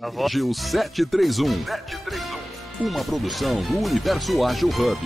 a voz. Gil 731. 731. Uma produção do Universo Ágil Hub.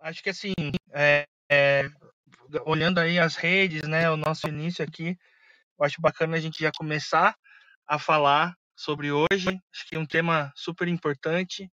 Acho que assim, é, é, olhando aí as redes, né, o nosso início aqui, eu acho bacana a gente já começar a falar sobre hoje. Acho que é um tema super importante,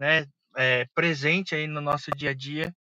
né, é, presente aí no nosso dia a dia.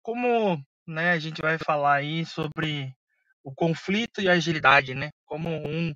Como né, a gente vai falar aí sobre o conflito e a agilidade, né? Como um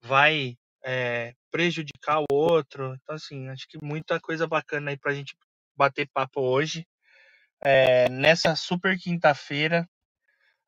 vai é, prejudicar o outro. Então, assim, acho que muita coisa bacana aí para a gente bater papo hoje, é, nessa super quinta-feira.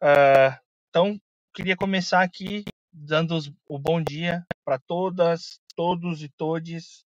Uh, então, queria começar aqui dando os, o bom dia para todas, todos e todes.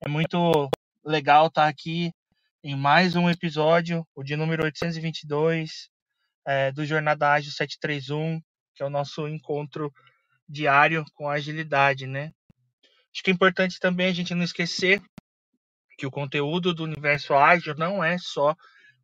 É muito legal estar tá aqui em mais um episódio, o de número 822 é, do Jornada Ágil 731, que é o nosso encontro diário com agilidade, né? Acho que é importante também a gente não esquecer que o conteúdo do Universo Ágil não é só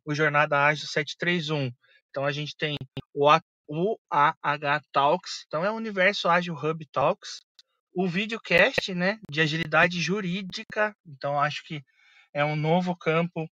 o Jornada Ágil 731. Então a gente tem o, o AH Talks, então é o Universo Ágil Hub Talks, o videocast, né, de agilidade jurídica. Então acho que é um novo campo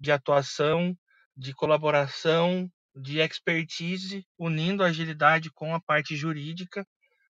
de atuação, de colaboração, de expertise, unindo a agilidade com a parte jurídica.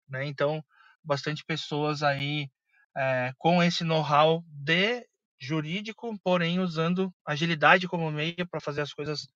Né? Então, bastante pessoas aí é, com esse know-how de jurídico, porém usando agilidade como meio para fazer as coisas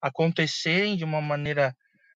acontecerem de uma maneira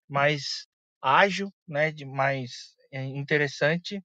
mais ágil, né, de mais é, interessante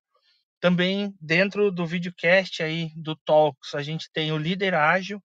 também dentro do videocast aí do Talks, a gente tem o Líder Ágil,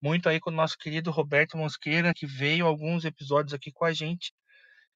muito aí com o nosso querido Roberto Mosqueira, que veio alguns episódios aqui com a gente,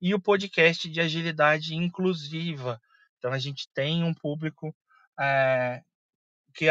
e o podcast de agilidade inclusiva. Então a gente tem um público é, que,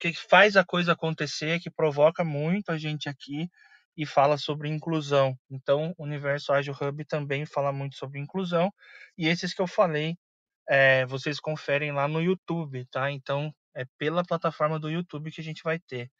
que, faz a coisa acontecer, que provoca muito a gente aqui e fala sobre inclusão. Então, o Universo Ágil Hub também fala muito sobre inclusão. E esses que eu falei é, vocês conferem lá no YouTube, tá? Então é pela plataforma do YouTube que a gente vai ter.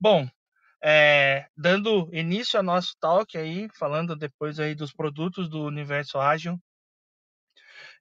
Bom, é, dando início ao nosso talk aí, falando depois aí dos produtos do Universo Ágil.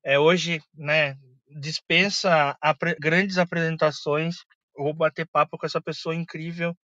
É, hoje, né, dispensa apre grandes apresentações. Vou bater papo com essa pessoa incrível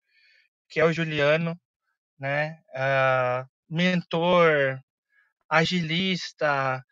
que é o Juliano, né? Uh, mentor, agilista,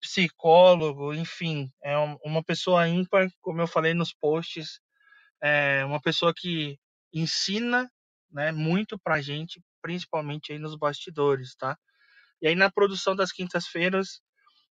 psicólogo, enfim, é uma pessoa ímpar, como eu falei nos posts, é uma pessoa que ensina né, muito pra gente, principalmente aí nos bastidores, tá? E aí na produção das quintas-feiras,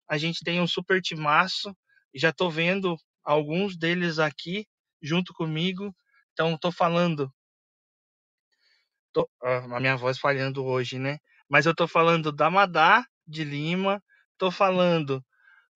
a gente tem um super timaço, já tô vendo alguns deles aqui junto comigo, então tô falando tô, a minha voz falhando hoje, né? Mas eu tô falando da Madá de Lima, tô falando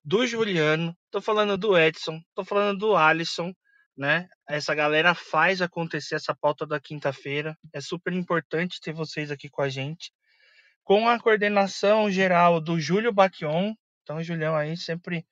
do Juliano, tô falando do Edson, tô falando do Alisson, né? Essa galera faz acontecer essa pauta da quinta-feira. É super importante ter vocês aqui com a gente. Com a coordenação geral do Júlio Baquion, então Julião aí sempre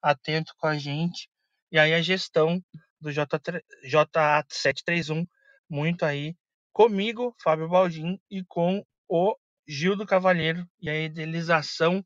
atento com a gente. E aí a gestão do JA731, muito aí comigo, Fábio Baldin, e com o Gildo Cavalheiro e a idealização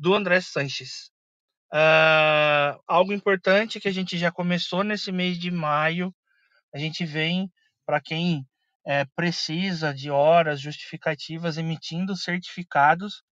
do André Sanches. Uh, algo importante que a gente já começou nesse mês de maio, a gente vem para quem é, precisa de horas justificativas emitindo certificados,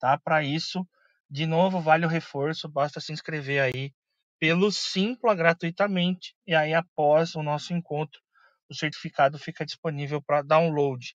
tá? Para isso, de novo, vale o reforço, basta se inscrever aí pelo Simpla gratuitamente e aí após o nosso encontro, o certificado fica disponível para download,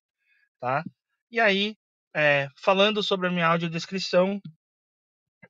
tá? E aí, é, falando sobre a minha audiodescrição,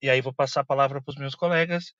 e aí vou passar a palavra para os meus colegas.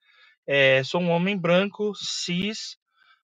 É, sou um homem branco, cis,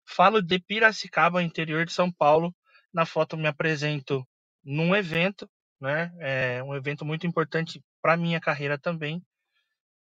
falo de Piracicaba, interior de São Paulo. Na foto me apresento num evento, né? É um evento muito importante para minha carreira também,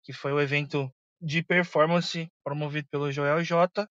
que foi o evento de performance promovido pelo Joel J.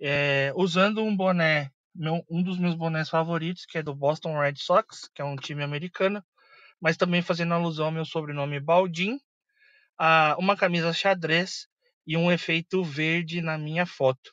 É, usando um boné, meu, um dos meus bonés favoritos, que é do Boston Red Sox, que é um time americano, mas também fazendo alusão ao meu sobrenome Baldin, uma camisa xadrez e um efeito verde na minha foto.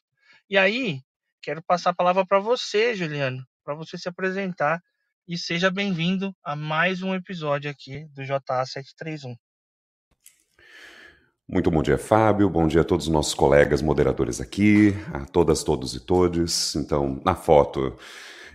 E aí, quero passar a palavra para você, Juliano, para você se apresentar e seja bem-vindo a mais um episódio aqui do JA 731. Muito bom dia, Fábio. Bom dia a todos os nossos colegas moderadores aqui, a todas, todos e todes. Então, na foto,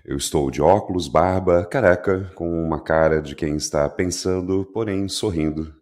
eu estou de óculos, barba, careca, com uma cara de quem está pensando, porém sorrindo,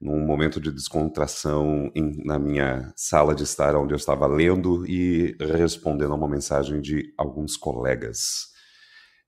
num momento de descontração em, na minha sala de estar, onde eu estava lendo e respondendo a uma mensagem de alguns colegas.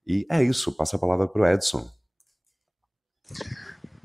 E é isso, passo a palavra para o Edson.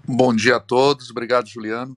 Bom dia a todos, obrigado, Juliano.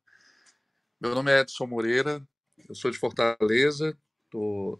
Meu nome é Edson Moreira, eu sou de Fortaleza, estou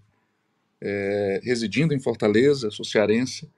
é, residindo em Fortaleza, sou cearense,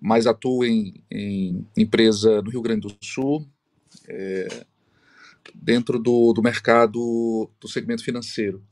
mas atuo em, em empresa no Rio Grande do Sul, é, dentro do, do mercado do segmento financeiro.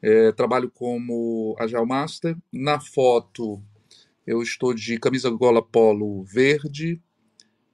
É, trabalho como Agile Master. Na foto, eu estou de camisa gola polo verde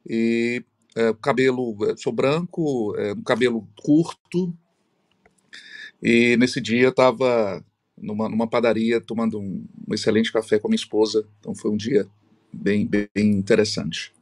e é, cabelo, é, sou branco, é, um cabelo curto. E nesse dia estava numa, numa padaria tomando um, um, excelente café com a minha esposa. Então foi um dia bem, bem interessante.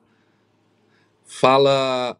Fala,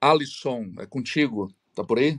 Alisson, é contigo. Tá por aí?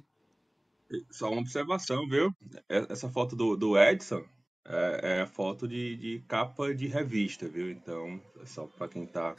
Só uma observação, viu? Essa foto do, do Edson é, é foto de, de, capa de revista, viu? Então, é só para quem está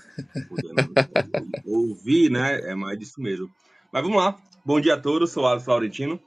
podendo ouvir, né? É mais disso mesmo. Mas vamos lá. Bom dia a todos. Sou Alisson Laurentino,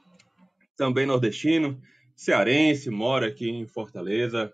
também nordestino, cearense, moro aqui em Fortaleza.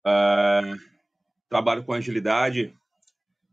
Uh, trabalho com agilidade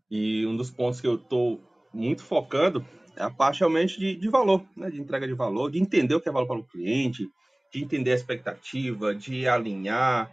e um dos pontos que eu estou muito focando é a parte realmente de, de valor, né? de entrega de valor, de entender o que é valor para o cliente, de entender a expectativa, de alinhar,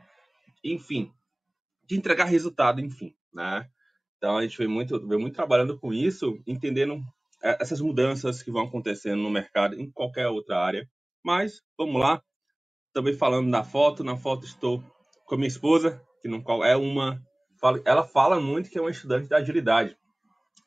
enfim, de entregar resultado, enfim, né? Então a gente vem muito, vem muito trabalhando com isso, entendendo é, essas mudanças que vão acontecendo no mercado em qualquer outra área. Mas vamos lá, também falando na foto, na foto estou com a minha esposa, que não é uma, ela fala muito que é uma estudante da agilidade,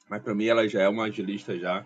mas para mim ela já é uma agilista já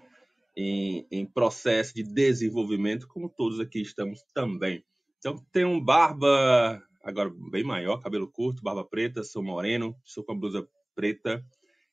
em, em processo de desenvolvimento, como todos aqui estamos também. Então, tem um barba, agora bem maior, cabelo curto, barba preta, sou moreno, sou com a blusa preta.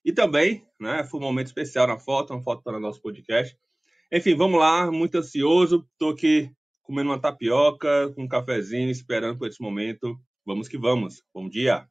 E também, né, foi um momento especial na foto, uma foto para o nosso podcast. Enfim, vamos lá, muito ansioso, estou aqui comendo uma tapioca, com um cafezinho, esperando por esse momento. Vamos que vamos. Bom dia.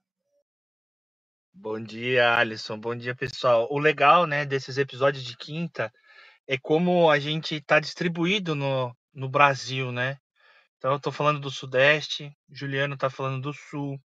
Bom dia, Alisson. Bom dia, pessoal. O legal, né, desses episódios de quinta é como a gente está distribuído no, no Brasil, né? Então eu estou falando do Sudeste, Juliano está falando do Sul,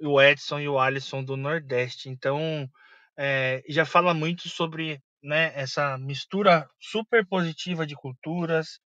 o Edson e o Alisson do Nordeste. Então é, já fala muito sobre né, essa mistura super positiva de culturas,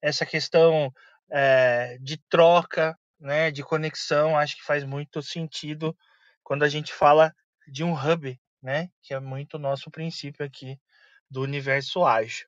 essa questão é, de troca, né, de conexão. Acho que faz muito sentido quando a gente fala de um hub, né, que é muito nosso princípio aqui do universo ágil.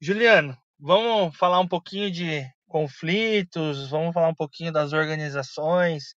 Juliano, vamos falar um pouquinho de conflitos, vamos falar um pouquinho das organizações.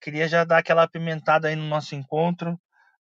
Queria já dar aquela apimentada aí no nosso encontro,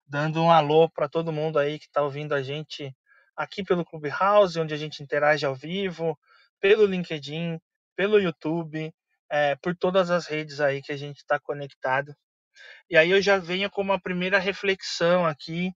dando um alô para todo mundo aí que está ouvindo a gente aqui pelo Clubhouse, onde a gente interage ao vivo, pelo LinkedIn, pelo YouTube, é, por todas as redes aí que a gente está conectado. E aí eu já venho com uma primeira reflexão aqui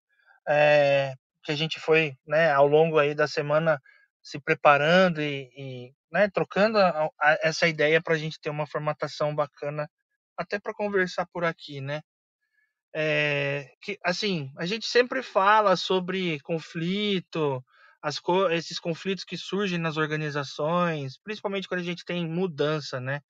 é, que a gente foi, né, ao longo aí da semana se preparando e, e né, trocando a, a, essa ideia para a gente ter uma formatação bacana, até para conversar por aqui, né? É, que assim a gente sempre fala sobre conflito, as esses conflitos que surgem nas organizações, principalmente quando a gente tem mudança, né?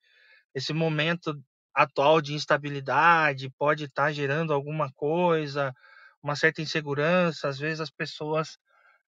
Esse momento atual de instabilidade pode estar tá gerando alguma coisa, uma certa insegurança, às vezes as pessoas,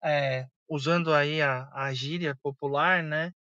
é, usando aí a, a gíria popular, né,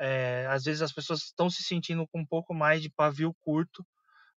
é, às vezes as pessoas estão se sentindo com um pouco mais de pavio curto,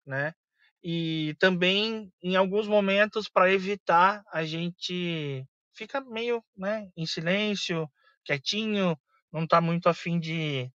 né, e também em alguns momentos para evitar a gente fica meio, né, em silêncio, quietinho, não está muito afim de,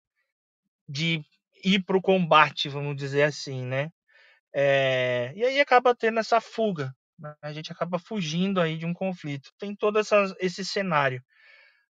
de ir para o combate, vamos dizer assim, né? É, e aí acaba tendo essa fuga? A gente acaba fugindo aí de um conflito. Tem todo essa, esse cenário.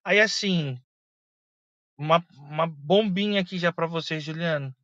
Aí, assim, uma, uma bombinha aqui já para você, Juliano.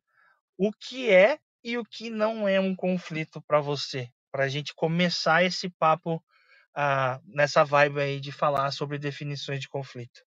O que é e o que não é um conflito para você? para a gente começar esse papo uh, nessa vibe aí de falar sobre definições de conflito.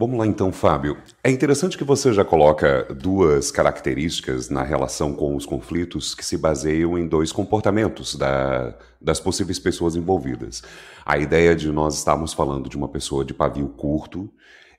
Vamos lá então, Fábio. É interessante que você já coloca duas características na relação com os conflitos que se baseiam em dois comportamentos da, das possíveis pessoas envolvidas. A ideia de nós estarmos falando de uma pessoa de pavio curto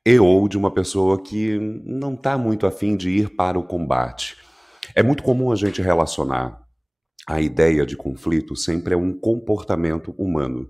e ou de uma pessoa que não está muito afim de ir para o combate. É muito comum a gente relacionar a ideia de conflito sempre a um comportamento humano.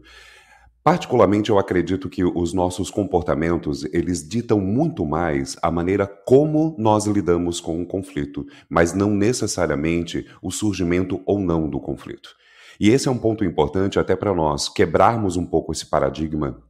Particularmente, eu acredito que os nossos comportamentos, eles ditam muito mais a maneira como nós lidamos com o conflito, mas não necessariamente o surgimento ou não do conflito. E esse é um ponto importante até para nós quebrarmos um pouco esse paradigma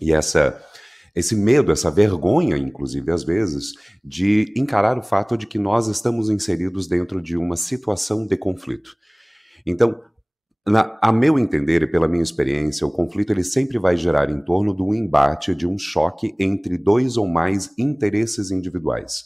e essa esse medo, essa vergonha, inclusive às vezes, de encarar o fato de que nós estamos inseridos dentro de uma situação de conflito. Então, na, a meu entender e pela minha experiência, o conflito ele sempre vai gerar em torno do embate, de um choque entre dois ou mais interesses individuais.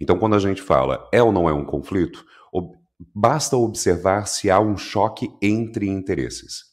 Então, quando a gente fala é ou não é um conflito, ob basta observar se há um choque entre interesses.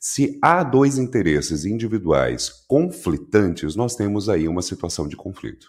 Se há dois interesses individuais conflitantes, nós temos aí uma situação de conflito.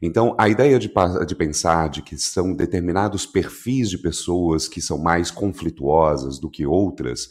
Então, a ideia de, de, pensar de que são determinados perfis de pessoas que são mais conflituosas do que outras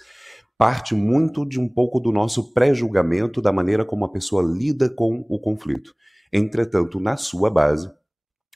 parte muito de um pouco do nosso pré-julgamento da maneira como a pessoa lida com o conflito. Entretanto, na sua base,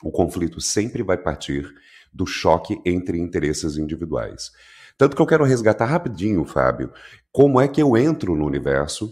o conflito sempre vai partir do choque entre interesses individuais. Tanto que eu quero resgatar rapidinho, Fábio, como é que eu entro no universo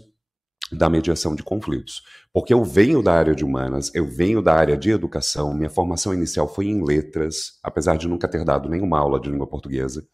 da mediação de conflitos. Porque eu venho da área de humanas, eu venho da área de educação, minha formação inicial foi em letras, apesar de nunca ter dado nenhuma aula de língua portuguesa.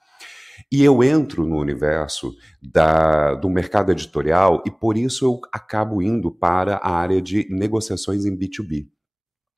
E eu entro no universo da, do mercado editorial e por isso eu acabo indo para a área de negociações em B2B.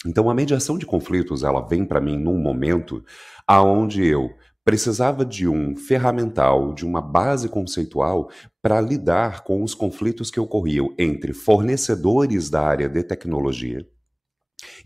Então a mediação de conflitos, ela vem para mim num momento aonde eu precisava de um ferramental, de uma base conceitual para lidar com os conflitos que ocorriam entre fornecedores da área de tecnologia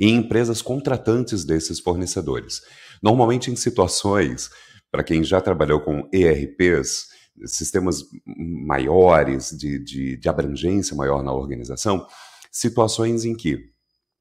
e empresas contratantes desses fornecedores. Normalmente em situações, para quem já trabalhou com ERPs, sistemas maiores, de, de, de abrangência maior na organização, situações em que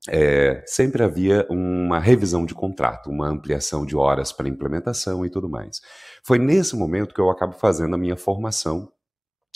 é, sempre havia uma revisão de contrato, uma ampliação de horas para implementação e tudo mais. Foi nesse momento que eu acabo fazendo a minha formação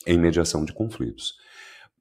em mediação de conflitos.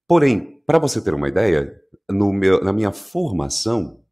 Porém, para você ter uma ideia, meu, na minha formação,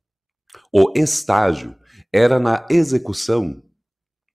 o estágio era na execução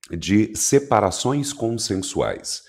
de separações consensuais,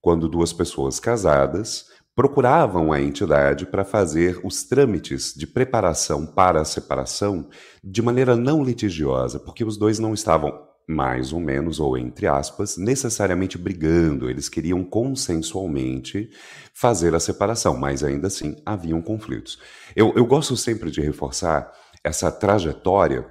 quando duas pessoas casadas procuravam a entidade para fazer os trâmites de preparação para a separação de maneira não litigiosa, porque os dois não estavam mais ou menos, ou entre aspas, necessariamente brigando, eles queriam consensualmente fazer a separação, mas ainda assim haviam conflitos. Eu, eu gosto sempre de reforçar essa trajetória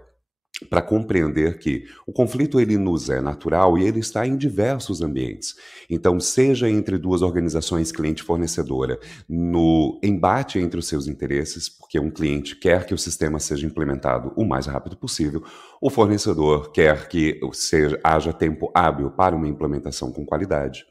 para compreender que o conflito ele nos é natural e ele está em diversos ambientes. Então, seja entre duas organizações cliente-fornecedora, no embate entre os seus interesses, porque um cliente quer que o sistema seja implementado o mais rápido possível, o fornecedor quer que seja, haja tempo hábil para uma implementação com qualidade.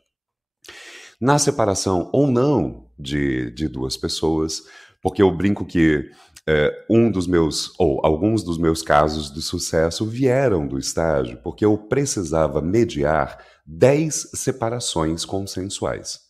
Na separação ou não de, de duas pessoas, porque eu brinco que é, um dos meus, ou alguns dos meus casos de sucesso vieram do estágio porque eu precisava mediar 10 separações consensuais.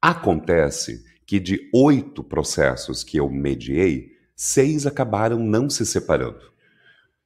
Acontece que de oito processos que eu mediei, seis acabaram não se separando.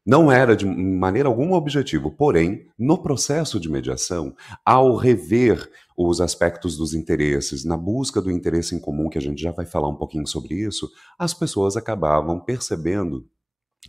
Não era de maneira alguma objetivo, porém, no processo de mediação, ao rever os aspectos dos interesses, na busca do interesse em comum, que a gente já vai falar um pouquinho sobre isso, as pessoas acabavam percebendo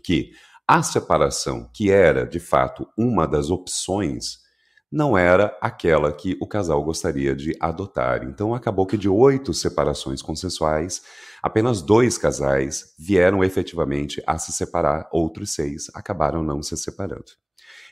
que a separação, que era de fato uma das opções, não era aquela que o casal gostaria de adotar. Então acabou que de oito separações consensuais, apenas dois casais vieram efetivamente a se separar, outros seis acabaram não se separando.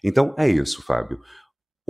Então é isso, Fábio.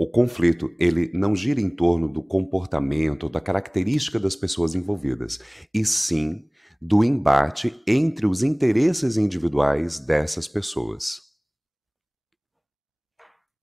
O conflito, ele não gira em torno do comportamento, da característica das pessoas envolvidas, e sim do embate entre os interesses individuais dessas pessoas.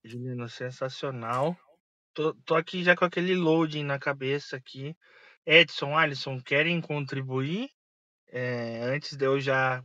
Juliano, sensacional. Tô, tô aqui já com aquele loading na cabeça aqui. Edson, Alisson, querem contribuir? É, antes de eu já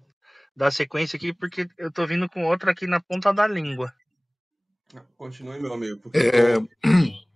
dar sequência aqui, porque eu tô vindo com outro aqui na ponta da língua. Continue, meu amigo, porque é...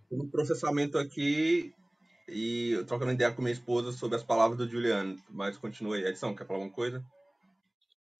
tô no processamento aqui e trocando ideia com minha esposa sobre as palavras do Juliano. Mas continue aí. Edson, quer falar alguma coisa?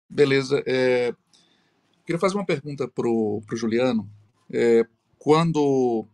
Beleza. É... Queria fazer uma pergunta pro, pro Juliano. É, quando,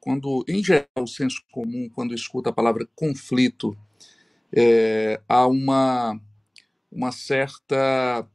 quando, em geral, o senso comum, quando escuta a palavra conflito, é, há uma, uma certa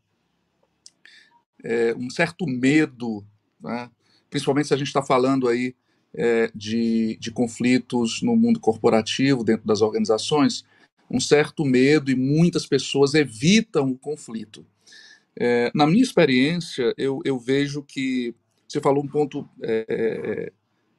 é, um certo medo, né? Principalmente se a gente está falando aí é, de, de conflitos no mundo corporativo, dentro das organizações, um certo medo e muitas pessoas evitam o conflito. É, na minha experiência, eu, eu, vejo que você falou um ponto é,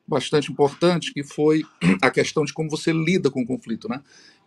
bastante importante, que foi a questão de como você lida com o conflito. Né?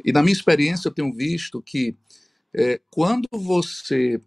E na minha experiência, eu tenho visto que é, quando você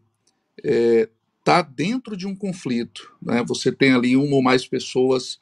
está é, dentro de um conflito, né, você tem ali uma ou mais pessoas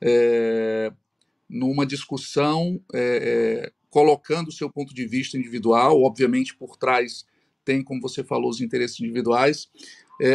é, numa discussão, é, colocando o seu ponto de vista individual, obviamente por trás tem, como você falou, os interesses individuais,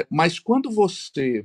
mas quando você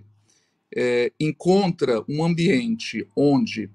encontra um ambiente onde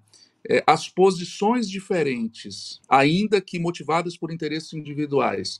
as posições diferentes, ainda que motivadas por interesses individuais,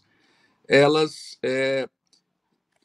elas é,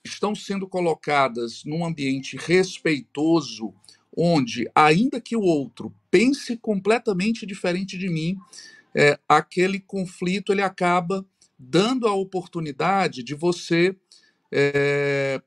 estão sendo colocadas num ambiente respeitoso, onde, ainda que o outro pense completamente diferente de mim, é, aquele conflito ele acaba dando a oportunidade de você é,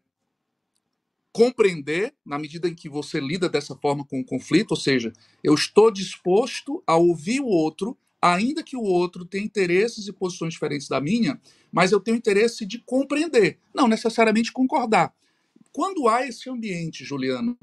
compreender, na medida em que você lida dessa forma com o conflito, ou seja, eu estou disposto a ouvir o outro ainda que o outro tenha interesses e posições diferentes da minha, mas eu tenho interesse de compreender, não necessariamente concordar. Quando há esse ambiente, Juliano,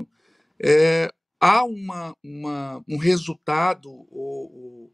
é, há uma, uma, um resultado ou,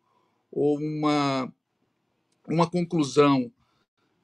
ou uma, uma conclusão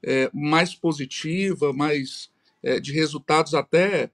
é, mais positiva, mais é, de resultados até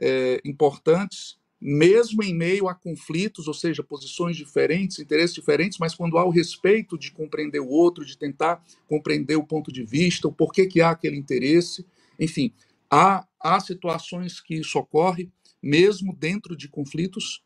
é, importantes mesmo em meio a conflitos, ou seja, posições diferentes, interesses diferentes, mas quando há o respeito de compreender o outro, de tentar compreender o ponto de vista, o porquê que há aquele interesse, enfim, há, há situações que isso ocorre, mesmo dentro de conflitos?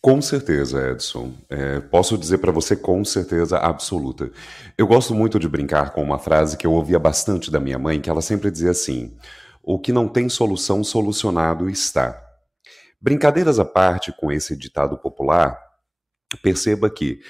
Com certeza, Edson. É, posso dizer para você com certeza absoluta. Eu gosto muito de brincar com uma frase que eu ouvia bastante da minha mãe, que ela sempre dizia assim: o que não tem solução, solucionado está. Brincadeiras à parte com esse ditado popular, perceba que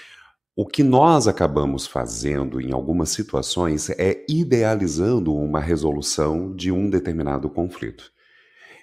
o que nós acabamos fazendo em algumas situações é idealizando uma resolução de um determinado conflito.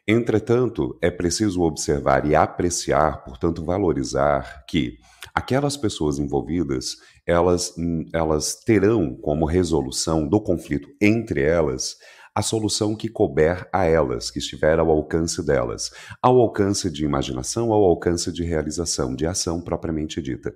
Entretanto, é preciso observar e apreciar, portanto, valorizar que aquelas pessoas envolvidas, elas, elas terão como resolução do conflito entre elas a solução que couber a elas, que estiver ao alcance delas, ao alcance de imaginação, ao alcance de realização, de ação propriamente dita.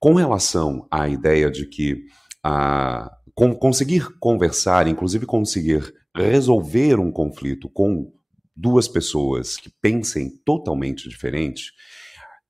Com relação à ideia de que a, com, conseguir conversar, inclusive conseguir resolver um conflito com duas pessoas que pensem totalmente diferente,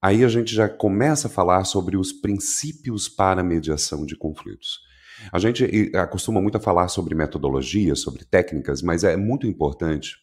aí a gente já começa a falar sobre os princípios para mediação de conflitos. A gente acostuma muito a falar sobre metodologias, sobre técnicas, mas é muito importante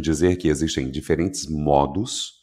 dizer que existem diferentes modos,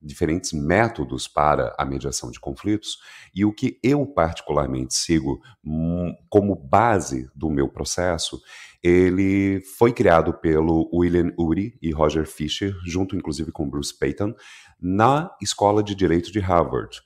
diferentes métodos para a mediação de conflitos, e o que eu particularmente sigo hum, como base do meu processo, ele foi criado pelo William Ury e Roger Fisher, junto inclusive com Bruce Payton, na Escola de Direito de Harvard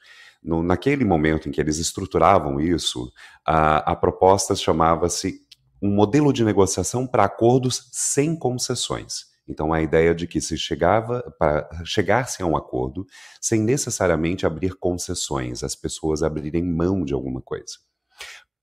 no, naquele momento em que eles estruturavam isso, a, a proposta chamava-se um modelo de negociação para acordos sem concessões. Então, a ideia de que se chegava para chegar-se a um acordo sem necessariamente abrir concessões, as pessoas abrirem mão de alguma coisa.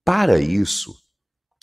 Para isso,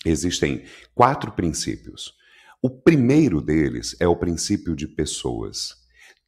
existem quatro princípios. O primeiro deles é o princípio de pessoas.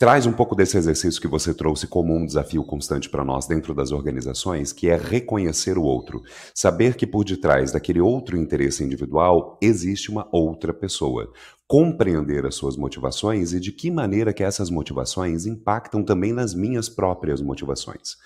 Traz um pouco desse exercício que você trouxe como um desafio constante para nós dentro das organizações, que é reconhecer o outro, saber que por detrás daquele outro interesse individual existe uma outra pessoa, compreender as suas motivações e de que maneira que essas motivações impactam também nas minhas próprias motivações.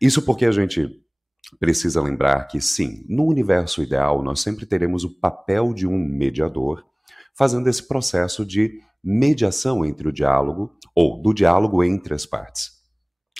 Isso porque a gente precisa lembrar que sim, no universo ideal nós sempre teremos o papel de um mediador, fazendo esse processo de mediação entre o diálogo ou do diálogo entre as partes.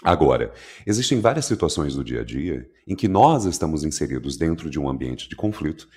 Agora, existem várias situações do dia a dia em que nós estamos inseridos dentro de um ambiente de conflito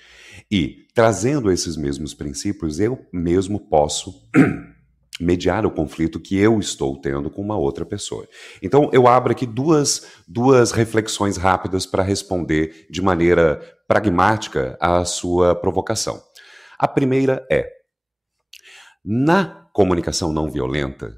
e, trazendo esses mesmos princípios, eu mesmo posso mediar o conflito que eu estou tendo com uma outra pessoa. Então, eu abro aqui duas, duas reflexões rápidas para responder de maneira pragmática à sua provocação. A primeira é: na comunicação não violenta,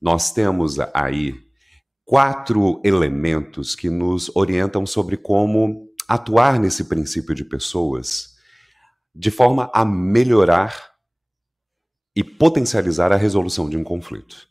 nós temos aí quatro elementos que nos orientam sobre como atuar nesse princípio de pessoas de forma a melhorar e potencializar a resolução de um conflito.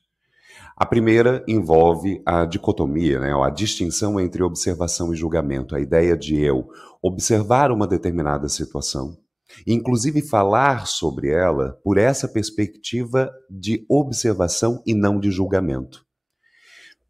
A primeira envolve a dicotomia, né, a distinção entre observação e julgamento, a ideia de eu observar uma determinada situação, inclusive falar sobre ela por essa perspectiva de observação e não de julgamento.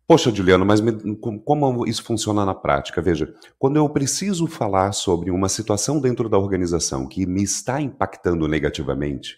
Poxa, Juliano, mas me, como isso funciona na prática? Veja, quando eu preciso falar sobre uma situação dentro da organização que me está impactando negativamente,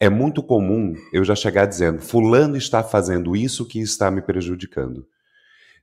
é muito comum eu já chegar dizendo: Fulano está fazendo isso que está me prejudicando.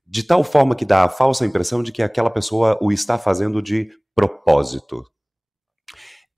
De tal forma que dá a falsa impressão de que aquela pessoa o está fazendo de propósito.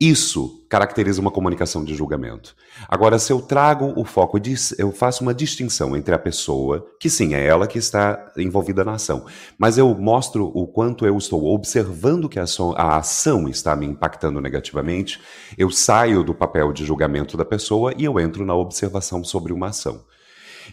Isso caracteriza uma comunicação de julgamento. Agora, se eu trago o foco, eu faço uma distinção entre a pessoa, que sim, é ela que está envolvida na ação, mas eu mostro o quanto eu estou observando que a ação, a ação está me impactando negativamente, eu saio do papel de julgamento da pessoa e eu entro na observação sobre uma ação.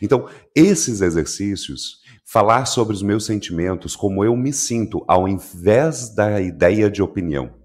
Então, esses exercícios, falar sobre os meus sentimentos, como eu me sinto, ao invés da ideia de opinião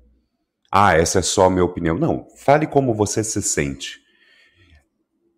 ah, essa é só a minha opinião. Não, fale como você se sente.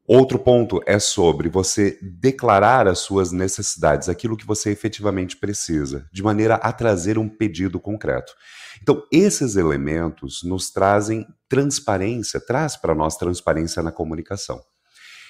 Outro ponto é sobre você declarar as suas necessidades, aquilo que você efetivamente precisa, de maneira a trazer um pedido concreto. Então, esses elementos nos trazem transparência, traz para nós transparência na comunicação.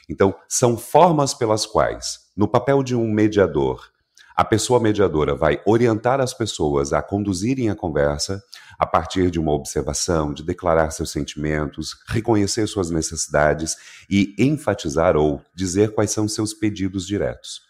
Então, são formas pelas quais, no papel de um mediador, a pessoa mediadora vai orientar as pessoas a conduzirem a conversa a partir de uma observação, de declarar seus sentimentos, reconhecer suas necessidades e enfatizar ou dizer quais são seus pedidos diretos.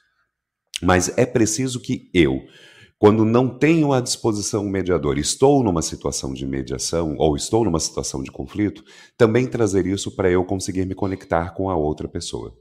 Mas é preciso que eu, quando não tenho à disposição um mediador, estou numa situação de mediação ou estou numa situação de conflito, também trazer isso para eu conseguir me conectar com a outra pessoa.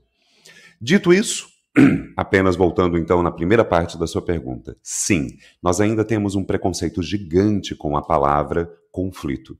Dito isso, Apenas voltando então na primeira parte da sua pergunta. Sim, nós ainda temos um preconceito gigante com a palavra conflito.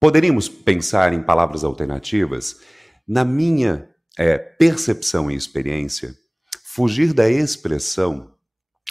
Poderíamos pensar em palavras alternativas? Na minha é, percepção e experiência, fugir da expressão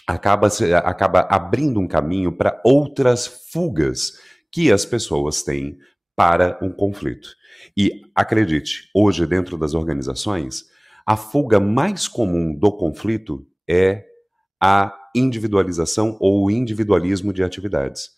acaba, acaba abrindo um caminho para outras fugas que as pessoas têm para um conflito. E acredite, hoje dentro das organizações, a fuga mais comum do conflito é a individualização ou o individualismo de atividades.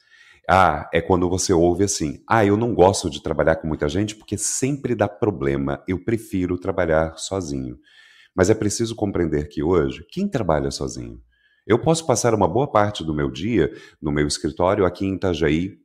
Ah, é quando você ouve assim: ah, eu não gosto de trabalhar com muita gente porque sempre dá problema, eu prefiro trabalhar sozinho. Mas é preciso compreender que hoje, quem trabalha sozinho? Eu posso passar uma boa parte do meu dia no meu escritório aqui em Itajaí,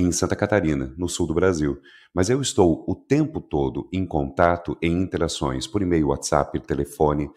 em Santa Catarina, no sul do Brasil. Mas eu estou o tempo todo em contato, em interações por e-mail, WhatsApp, telefone,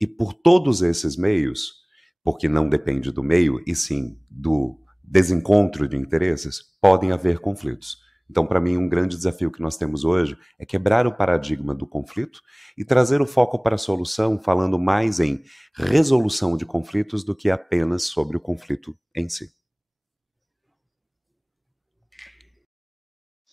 e por todos esses meios, porque não depende do meio, e sim do desencontro de interesses, podem haver conflitos. Então, para mim, um grande desafio que nós temos hoje é quebrar o paradigma do conflito e trazer o foco para a solução, falando mais em resolução de conflitos do que apenas sobre o conflito em si.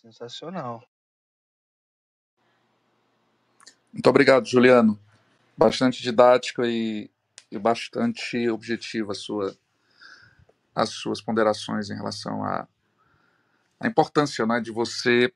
Sensacional. Muito obrigado, Juliano. Bastante didática e, e bastante objetiva a sua, as suas ponderações em relação à, à importância né, de você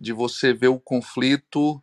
de você ver o conflito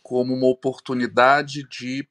como uma oportunidade de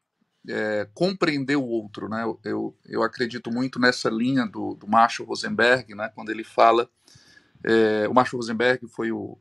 é, compreender o outro. Né? Eu, eu, eu, acredito muito nessa linha do, do Marshall Rosenberg, né? quando ele fala. É, o Marshall Rosenberg foi o,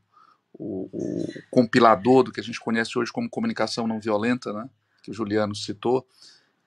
o, o, compilador do que a gente conhece hoje como comunicação não violenta, né? que o Juliano citou,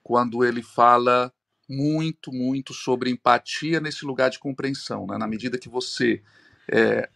quando ele fala muito, muito sobre empatia nesse lugar de compreensão. Né? Na medida que você é,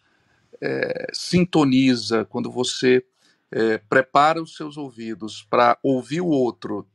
é, sintoniza, quando você é, prepara os seus ouvidos para ouvir o outro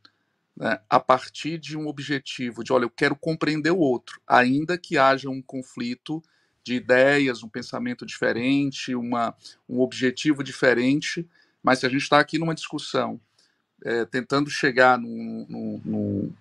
né, a partir de um objetivo de, olha, eu quero compreender o outro, ainda que haja um conflito de ideias, um pensamento diferente, uma, um objetivo diferente, mas se a gente está aqui numa discussão, é, tentando chegar num, num, num,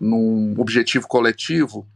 num objetivo coletivo,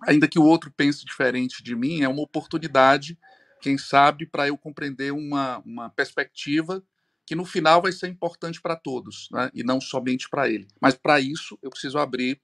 ainda que o outro pense diferente de mim, é uma oportunidade, quem sabe, para eu compreender uma, uma perspectiva que no final vai ser importante para todos, né? e não somente para ele. Mas para isso eu preciso abrir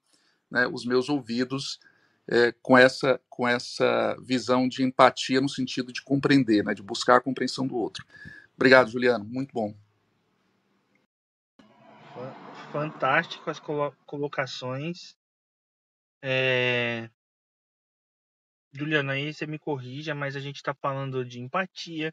né, os meus ouvidos é, com essa com essa visão de empatia no sentido de compreender, né, de buscar a compreensão do outro. Obrigado, Juliano, muito bom. Fantástico as colocações. É... Juliano, aí você me corrija, mas a gente está falando de empatia,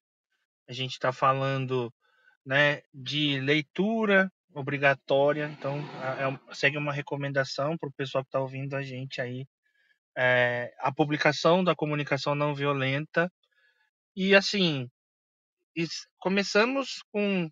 a gente está falando né, de leitura obrigatória. Então, é, segue uma recomendação para o pessoal que está ouvindo a gente aí. É, a publicação da comunicação não violenta. E assim, começamos com,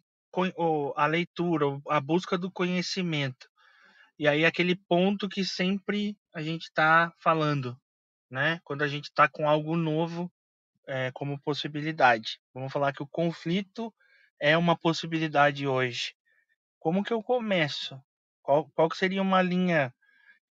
a leitura, a busca do conhecimento. E aí aquele ponto que sempre a gente está falando, né? Quando a gente está com algo novo é, como possibilidade. Vamos falar que o conflito é uma possibilidade hoje. Como que eu começo? Qual, qual seria uma linha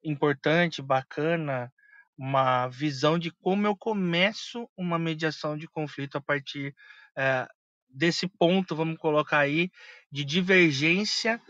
importante, bacana, uma visão de como eu começo uma mediação de conflito a partir é, desse ponto, vamos colocar aí, de divergência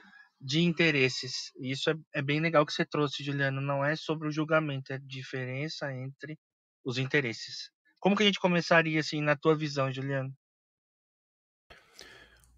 de interesses. Isso é, é, bem legal que você trouxe, Juliano. Não é sobre o julgamento, é a diferença entre os interesses. Como que a gente começaria assim na tua visão, Juliano?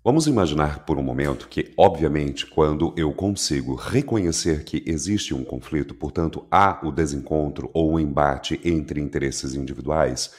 Vamos imaginar por um momento que, obviamente, quando eu consigo reconhecer que existe um conflito, portanto, há o desencontro ou o embate entre interesses individuais,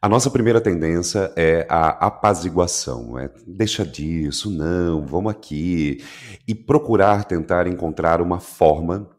a nossa primeira tendência é a apaziguação, é deixa disso, não, vamos aqui, e procurar tentar encontrar uma forma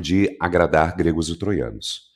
de agradar gregos e troianos.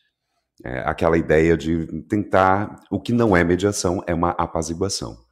É aquela ideia de tentar, o que não é mediação é uma apaziguação.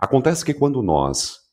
Acontece que quando nós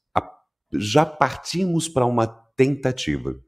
já partimos para uma tentativa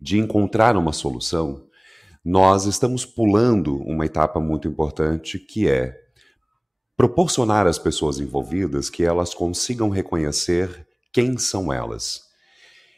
de encontrar uma solução, nós estamos pulando uma etapa muito importante que é proporcionar às pessoas envolvidas que elas consigam reconhecer quem são elas.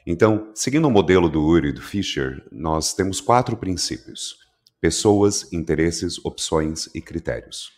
Então, seguindo o modelo do Uri e do Fischer, nós temos quatro princípios: pessoas, interesses, opções e critérios.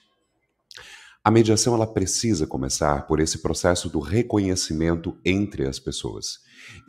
A mediação ela precisa começar por esse processo do reconhecimento entre as pessoas.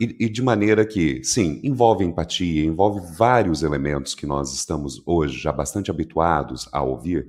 E, e, de maneira que, sim, envolve empatia, envolve vários elementos que nós estamos hoje já bastante habituados a ouvir,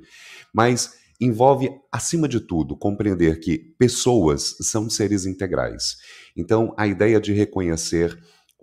mas envolve, acima de tudo, compreender que pessoas são seres integrais. Então, a ideia de reconhecer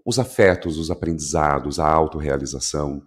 os afetos, os aprendizados, a autorrealização,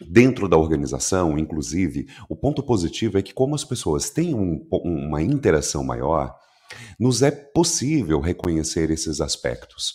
Dentro da organização, inclusive, o ponto positivo é que, como as pessoas têm um, uma interação maior, nos é possível reconhecer esses aspectos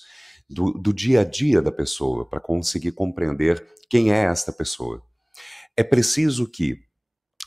do, do dia a dia da pessoa para conseguir compreender quem é esta pessoa. É preciso que,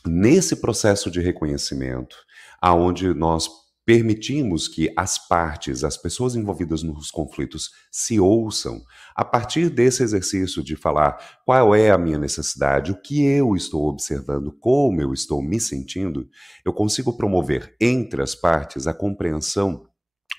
nesse processo de reconhecimento, aonde nós permitimos que as partes, as pessoas envolvidas nos conflitos, se ouçam, a partir desse exercício de falar qual é a minha necessidade, o que eu estou observando, como eu estou me sentindo, eu consigo promover entre as partes a compreensão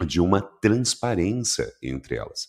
de uma transparência entre elas,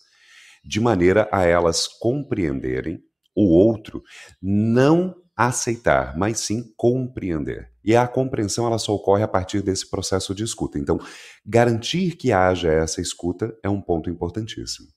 de maneira a elas compreenderem o outro, não aceitar, mas sim compreender. E a compreensão ela só ocorre a partir desse processo de escuta. Então, garantir que haja essa escuta é um ponto importantíssimo.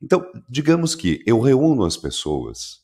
Então, digamos que eu reúno as pessoas,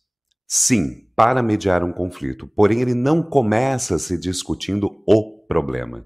sim, para mediar um conflito, porém ele não começa se discutindo o problema.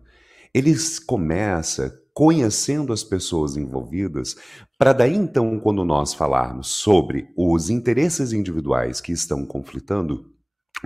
Ele começa conhecendo as pessoas envolvidas, para daí então, quando nós falarmos sobre os interesses individuais que estão conflitando,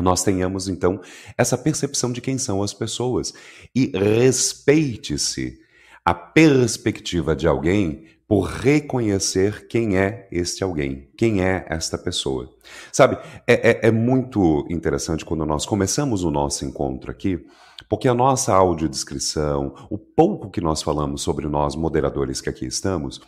nós tenhamos então essa percepção de quem são as pessoas e respeite-se a perspectiva de alguém por reconhecer quem é este alguém, quem é esta pessoa. Sabe, é, é, é, muito interessante quando nós começamos o nosso encontro aqui, porque a nossa audiodescrição, o pouco que nós falamos sobre nós moderadores que aqui estamos,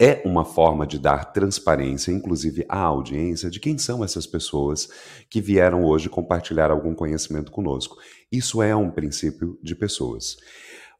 é uma forma de dar transparência, inclusive à audiência, de quem são essas pessoas que vieram hoje compartilhar algum conhecimento conosco. Isso é um princípio de pessoas.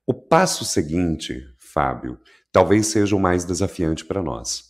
O passo seguinte, Fábio, talvez seja o mais desafiante para nós.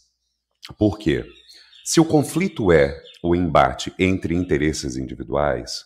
Por quê? Se o conflito é o embate entre interesses individuais,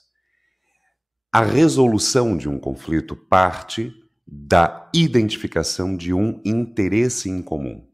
a resolução de um conflito parte da identificação de um interesse em comum.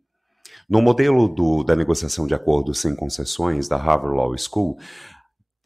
No modelo do, da negociação de acordos sem concessões da Harvard Law School,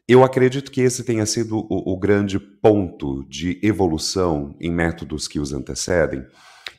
eu acredito que esse tenha sido o, o grande ponto de evolução em métodos que os antecedem,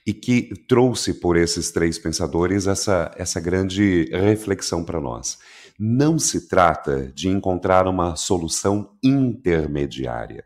e que trouxe por esses três pensadores essa, essa grande reflexão para nós. Não se trata de encontrar uma solução intermediária,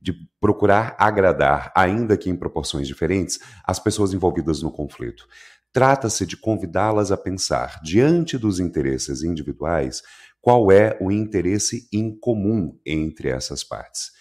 de procurar agradar, ainda que em proporções diferentes, as pessoas envolvidas no conflito. Trata-se de convidá-las a pensar, diante dos interesses individuais, qual é o interesse em comum entre essas partes.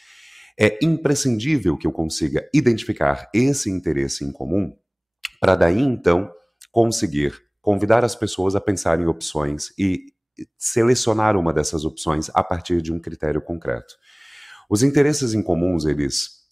É imprescindível que eu consiga identificar esse interesse em comum para daí então conseguir convidar as pessoas a pensar em opções e selecionar uma dessas opções a partir de um critério concreto. Os interesses em comuns, eles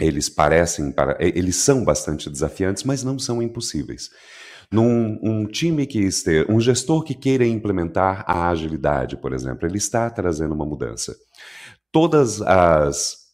eles parecem, eles são bastante desafiantes, mas não são impossíveis. Num um time que esteja, um gestor que queira implementar a agilidade, por exemplo, ele está trazendo uma mudança. Todas as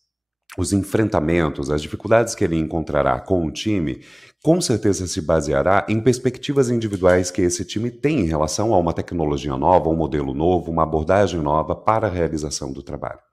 os enfrentamentos, as dificuldades que ele encontrará com o time, com certeza se baseará em perspectivas individuais que esse time tem em relação a uma tecnologia nova, um modelo novo, uma abordagem nova para a realização do trabalho.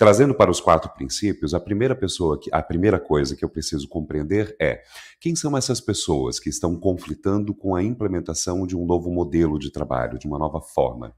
Trazendo para os quatro princípios, a primeira pessoa que, a primeira coisa que eu preciso compreender é quem são essas pessoas que estão conflitando com a implementação de um novo modelo de trabalho, de uma nova forma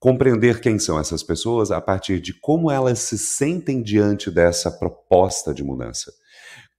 compreender quem são essas pessoas a partir de como elas se sentem diante dessa proposta de mudança.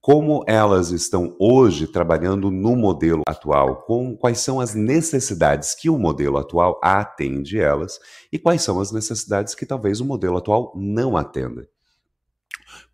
Como elas estão hoje trabalhando no modelo atual, com quais são as necessidades que o modelo atual atende elas e quais são as necessidades que talvez o modelo atual não atenda.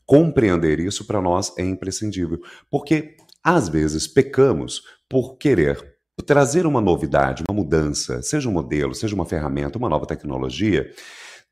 Compreender isso para nós é imprescindível, porque às vezes pecamos por querer trazer uma novidade, uma mudança, seja um modelo, seja uma ferramenta, uma nova tecnologia,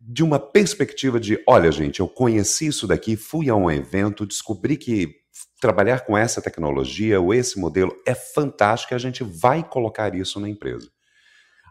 de uma perspectiva de, olha, gente, eu conheci isso daqui, fui a um evento, descobri que trabalhar com essa tecnologia ou esse modelo é fantástico, e a gente vai colocar isso na empresa.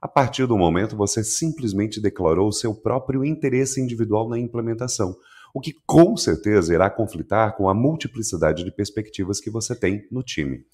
A partir do momento você simplesmente declarou o seu próprio interesse individual na implementação, o que com certeza irá conflitar com a multiplicidade de perspectivas que você tem no time.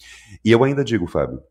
E eu ainda digo, Fábio,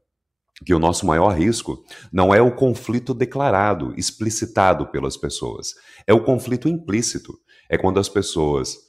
que o nosso maior risco não é o conflito declarado, explicitado pelas pessoas. É o conflito implícito. É quando as pessoas,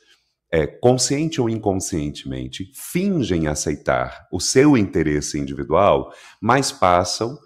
é, consciente ou inconscientemente, fingem aceitar o seu interesse individual, mas passam,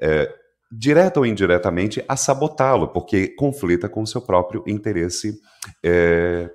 é, direta ou indiretamente, a sabotá-lo, porque conflita com o seu próprio interesse, é,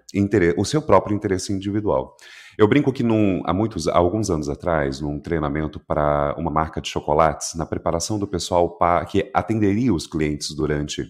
o seu próprio interesse individual. Eu brinco que num, há muitos, há alguns anos atrás, num treinamento para uma marca de chocolates, na preparação do pessoal que atenderia os clientes durante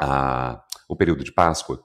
a, o período de Páscoa,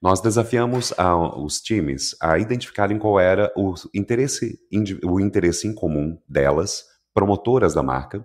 nós desafiamos a, os times a identificarem qual era o interesse, o interesse em comum delas, promotoras da marca,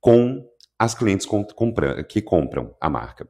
com as clientes que compram a marca.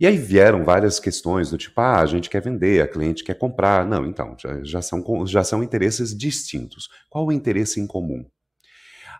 E aí vieram várias questões do tipo, ah, a gente quer vender, a cliente quer comprar. Não, então, já, já, são, já são interesses distintos. Qual o interesse em comum?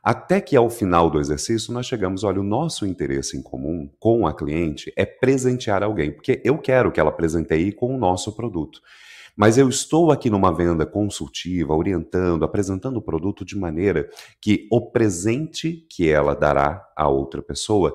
Até que ao final do exercício nós chegamos, olha, o nosso interesse em comum com a cliente é presentear alguém, porque eu quero que ela presenteie com o nosso produto. Mas eu estou aqui numa venda consultiva, orientando, apresentando o produto de maneira que o presente que ela dará a outra pessoa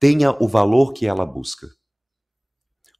tenha o valor que ela busca.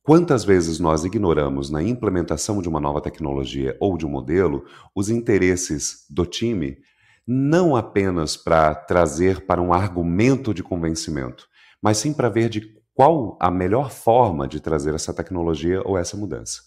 Quantas vezes nós ignoramos na implementação de uma nova tecnologia ou de um modelo os interesses do time, não apenas para trazer para um argumento de convencimento, mas sim para ver de qual a melhor forma de trazer essa tecnologia ou essa mudança.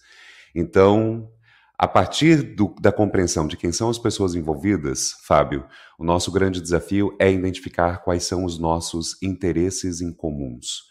Então, a partir do, da compreensão de quem são as pessoas envolvidas, Fábio, o nosso grande desafio é identificar quais são os nossos interesses em comuns.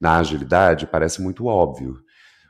Na agilidade, parece muito óbvio,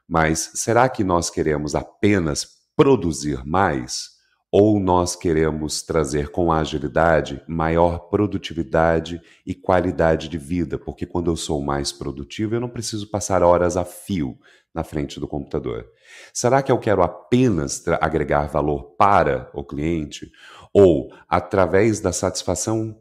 mas será que nós queremos apenas produzir mais? Ou nós queremos trazer com agilidade maior produtividade e qualidade de vida? Porque quando eu sou mais produtivo, eu não preciso passar horas a fio na frente do computador. Será que eu quero apenas agregar valor para o cliente? Ou, através da satisfação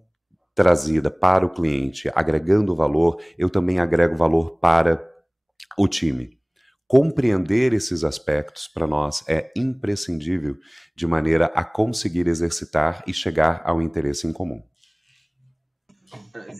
trazida para o cliente, agregando valor, eu também agrego valor para o time. Compreender esses aspectos para nós é imprescindível de maneira a conseguir exercitar e chegar ao interesse em comum.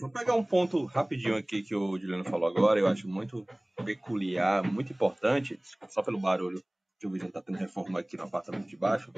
Vou pegar um ponto rapidinho aqui que o Juliano falou agora, eu acho muito peculiar, muito importante, só pelo barulho que o Vizinho está tendo reforma aqui no apartamento de baixo,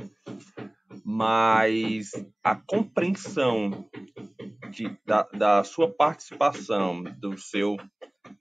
mas a compreensão de, da, da sua participação, do seu,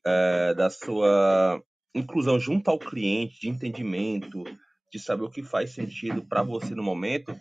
é, da sua inclusão junto ao cliente, de entendimento, de saber o que faz sentido para você no momento,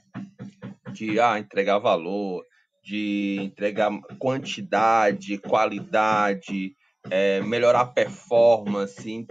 de ah, entregar valor, de entregar quantidade, qualidade, é, melhorar a performance.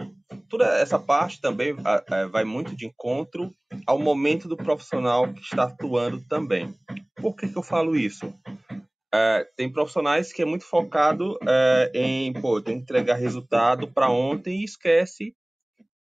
Toda essa parte também é, vai muito de encontro ao momento do profissional que está atuando também. Por que, que eu falo isso? É, tem profissionais que é muito focado é, em, pô, tem que entregar resultado para ontem e esquece,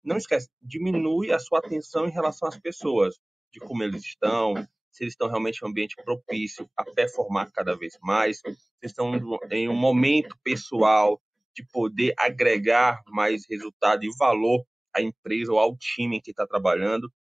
não esquece, diminui a sua atenção em relação às pessoas, de como eles estão, se eles estão realmente em um ambiente propício a performar cada vez mais, se estão em um momento pessoal de poder agregar mais resultado e valor à empresa ou ao time que está trabalhando.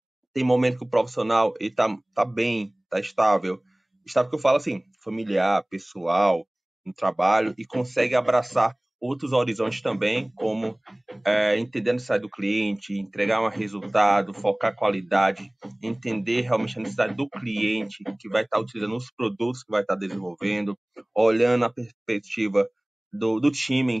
Tem momento que o profissional está tá bem, está estável, está porque eu falo assim, familiar, pessoal, no trabalho e consegue abraçar outros horizontes também, como é, entender a necessidade do cliente, entregar um resultado, focar qualidade, entender realmente a necessidade do cliente que vai estar utilizando os produtos que vai estar desenvolvendo, olhando a perspectiva do, do time em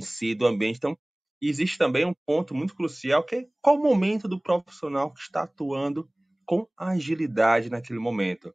si, do ambiente. Então, existe também um ponto muito crucial que é qual o momento do profissional que está atuando com agilidade naquele momento.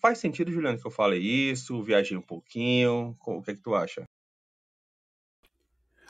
Faz sentido, Juliano, que eu falei isso? Viajei um pouquinho. O que é que tu acha?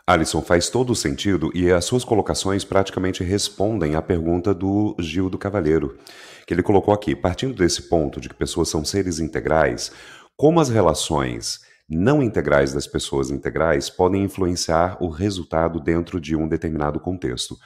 Alisson, faz todo sentido e as suas colocações praticamente respondem à pergunta do Gil do Cavalheiro, que ele colocou aqui. Partindo desse ponto de que pessoas são seres integrais, como as relações não integrais das pessoas integrais podem influenciar o resultado dentro de um determinado contexto?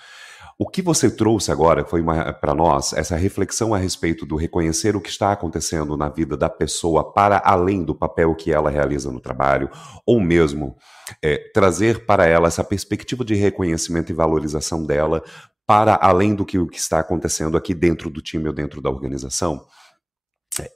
O que você trouxe agora foi para nós essa reflexão a respeito do reconhecer o que está acontecendo na vida da pessoa para além do papel que ela realiza no trabalho, ou mesmo é, trazer para ela essa perspectiva de reconhecimento e valorização dela para além do que o que está acontecendo aqui dentro do time ou dentro da organização.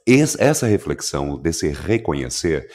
Essa reflexão desse reconhecer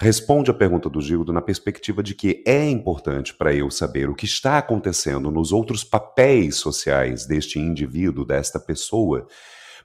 responde à pergunta do Gildo na perspectiva de que é importante para eu saber o que está acontecendo nos outros papéis sociais deste indivíduo, desta pessoa,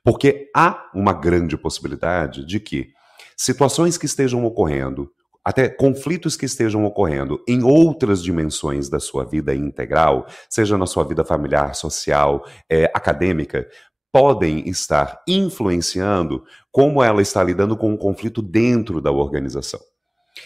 porque há uma grande possibilidade de que situações que estejam ocorrendo, até conflitos que estejam ocorrendo em outras dimensões da sua vida integral, seja na sua vida familiar, social, é, acadêmica, podem estar influenciando como ela está lidando com um conflito dentro da organização.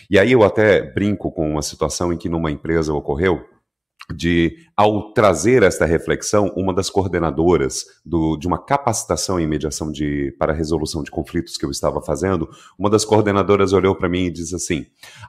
E aí eu até brinco com uma situação em que numa empresa ocorreu de, ao trazer esta reflexão, uma das coordenadoras do, de uma capacitação em mediação de, para resolução de conflitos que eu estava fazendo, uma das coordenadoras olhou para mim e disse assim: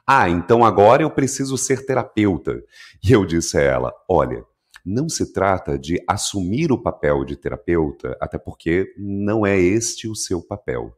Ah, então agora eu preciso ser terapeuta. E eu disse a ela: Olha, não se trata de assumir o papel de terapeuta, até porque não é este o seu papel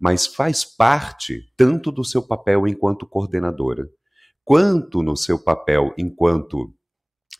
mas faz parte tanto do seu papel enquanto coordenadora, quanto no seu papel enquanto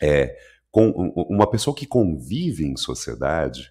é, com uma pessoa que convive em sociedade,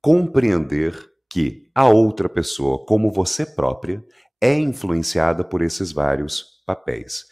compreender que a outra pessoa, como você própria, é influenciada por esses vários papéis.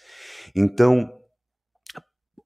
Então,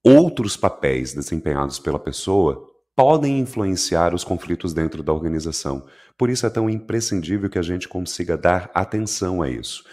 outros papéis desempenhados pela pessoa podem influenciar os conflitos dentro da organização. Por isso é tão imprescindível que a gente consiga dar atenção a isso.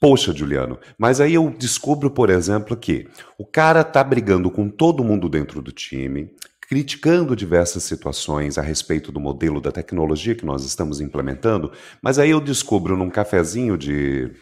Poxa, Juliano, mas aí eu descubro, por exemplo, que o cara tá brigando com todo mundo dentro do time, criticando diversas situações a respeito do modelo da tecnologia que nós estamos implementando, mas aí eu descubro num cafezinho de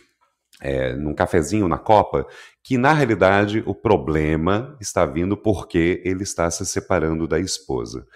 é, num cafezinho na Copa, que na realidade o problema está vindo porque ele está se separando da esposa.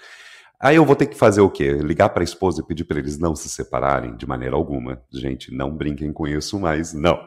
Aí eu vou ter que fazer o quê? Ligar para a esposa e pedir para eles não se separarem de maneira alguma. Gente, não brinquem com isso, mas não.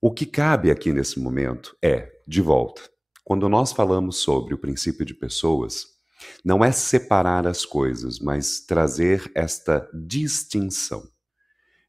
O que cabe aqui nesse momento é, de volta, quando nós falamos sobre o princípio de pessoas, não é separar as coisas, mas trazer esta distinção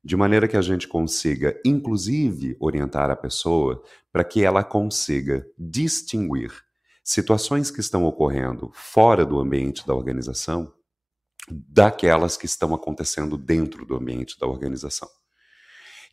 de maneira que a gente consiga, inclusive, orientar a pessoa para que ela consiga distinguir situações que estão ocorrendo fora do ambiente da organização daquelas que estão acontecendo dentro do ambiente da organização.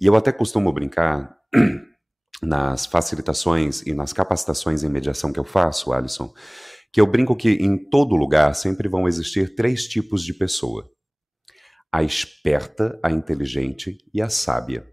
E eu até costumo brincar nas facilitações e nas capacitações em mediação que eu faço, Alisson, que eu brinco que em todo lugar sempre vão existir três tipos de pessoa a esperta, a inteligente e a sábia.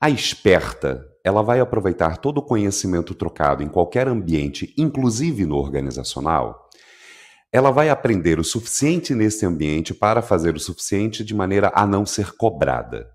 A esperta, ela vai aproveitar todo o conhecimento trocado em qualquer ambiente, inclusive no organizacional. Ela vai aprender o suficiente nesse ambiente para fazer o suficiente de maneira a não ser cobrada.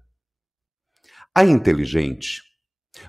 A inteligente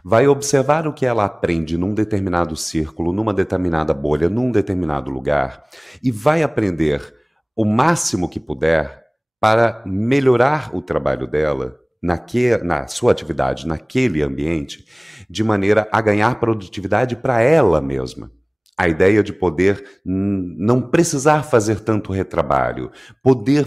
vai observar o que ela aprende num determinado círculo, numa determinada bolha, num determinado lugar e vai aprender o máximo que puder para melhorar o trabalho dela naque, na sua atividade, naquele ambiente, de maneira a ganhar produtividade para ela mesma. A ideia de poder não precisar fazer tanto retrabalho, poder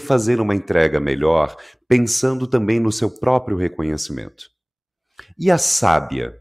fazer uma entrega melhor, pensando também no seu próprio reconhecimento. E a sábia?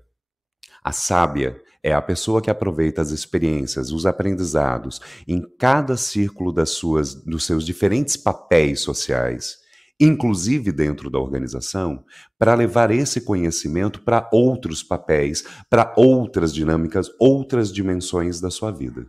A sábia é a pessoa que aproveita as experiências, os aprendizados em cada círculo das suas, dos seus diferentes papéis sociais, inclusive dentro da organização, para levar esse conhecimento para outros papéis, para outras dinâmicas, outras dimensões da sua vida.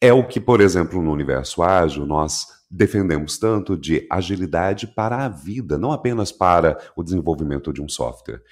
É o que, por exemplo, no universo ágil, nós defendemos tanto de agilidade para a vida, não apenas para o desenvolvimento de um software.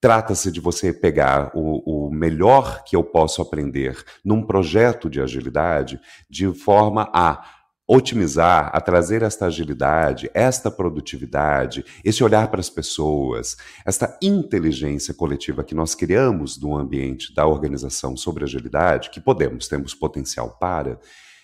Trata-se de você pegar o, o, melhor que eu posso aprender num projeto de agilidade de forma a otimizar, a trazer esta agilidade, esta produtividade, esse olhar para as pessoas, esta inteligência coletiva que nós criamos no ambiente da organização sobre agilidade, que podemos, temos potencial para,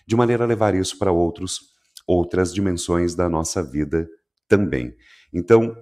de maneira a levar isso para outros, outras dimensões da nossa vida também. Então,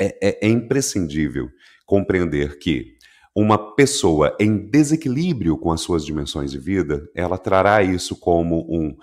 é, é, é imprescindível compreender que uma pessoa em desequilíbrio com as suas dimensões de vida, ela trará isso como um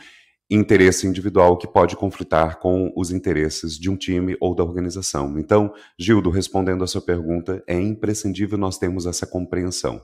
interesse individual que pode conflitar com os interesses de um time ou da organização. Então, Gildo, respondendo a sua pergunta, é imprescindível nós termos essa compreensão.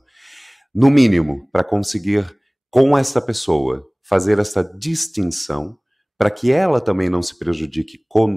No mínimo, para conseguir com essa pessoa fazer essa distinção, para que ela também não se prejudique com,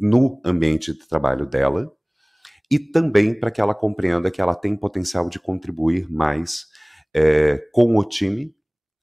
no ambiente de trabalho dela, e também para que ela compreenda que ela tem potencial de contribuir mais é, com o time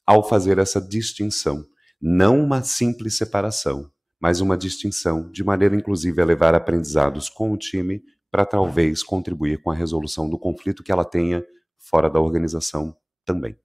ao fazer essa distinção. Não uma simples separação, mas uma distinção, de maneira inclusive a levar aprendizados com o time para talvez contribuir com a resolução do conflito que ela tenha fora da organização também.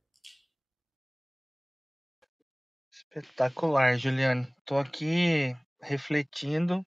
Espetacular, Juliano. Estou aqui refletindo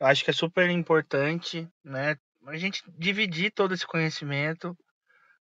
acho que é super importante, né, a gente dividir todo esse conhecimento.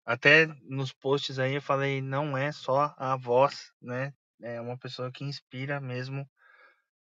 Até nos posts aí eu falei, não é só a voz, né? É uma pessoa que inspira mesmo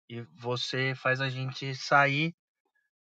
e você faz a gente sair,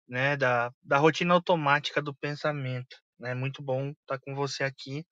né, da, da rotina automática do pensamento. É né? muito bom estar com você aqui.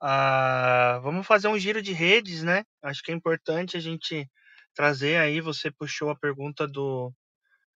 Ah, vamos fazer um giro de redes, né? Acho que é importante a gente trazer aí. Você puxou a pergunta do,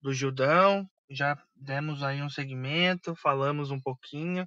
do Judão, já demos aí um segmento, falamos um pouquinho.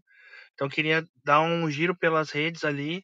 Então queria dar um giro pelas redes ali.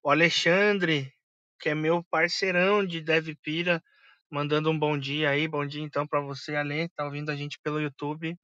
O Alexandre, que é meu parceirão de DevPira, mandando um bom dia aí. Bom dia então para você, Ale, tá ouvindo a gente pelo YouTube.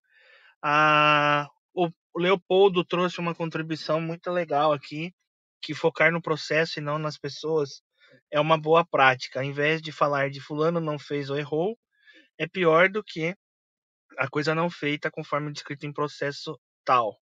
Ah, o Leopoldo trouxe uma contribuição muito legal aqui, que focar no processo e não nas pessoas é uma boa prática. Ao invés de falar de fulano não fez ou errou, é pior do que a coisa não feita conforme descrito em processo tal.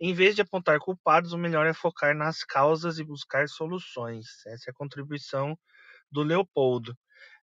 Em vez de apontar culpados, o melhor é focar nas causas e buscar soluções. Essa é a contribuição do Leopoldo.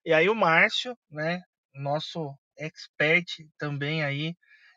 E aí o Márcio, né, nosso expert também aí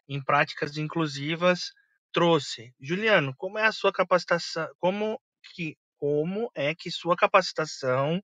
em práticas inclusivas, trouxe. Juliano, como é a sua capacitação, como que como é que sua capacitação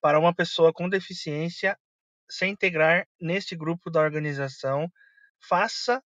para uma pessoa com deficiência se integrar neste grupo da organização? Faça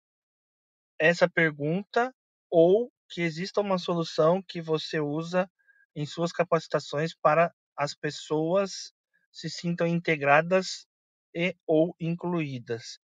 essa pergunta ou que exista uma solução que você usa em suas capacitações para as pessoas se sintam integradas e ou incluídas.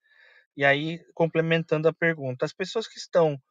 E aí, complementando a pergunta, as pessoas que estão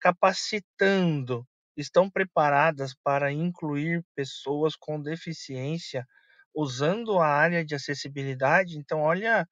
capacitando estão preparadas para incluir pessoas com deficiência usando a área de acessibilidade? Então, olha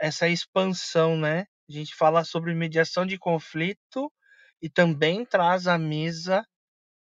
essa expansão, né? A gente fala sobre mediação de conflito e também traz à mesa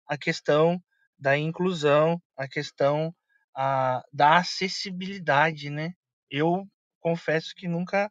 a questão da inclusão, a questão a, da acessibilidade, né? Eu confesso que nunca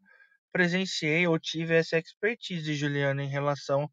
presenciei ou tive essa expertise, Juliana, em relação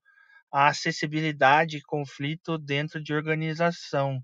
à acessibilidade e conflito dentro de organização.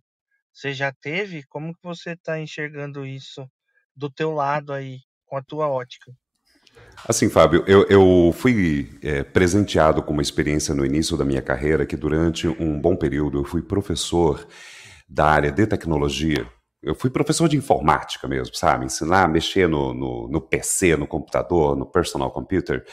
Você já teve? Como que você está enxergando isso do teu lado aí, com a tua ótica? Assim, Fábio, eu, eu fui é, presenteado com uma experiência no início da minha carreira que durante um bom período eu fui professor da área de tecnologia. Eu fui professor de informática mesmo, sabe? Ensinar a mexer no, no, no PC, no computador, no personal computer,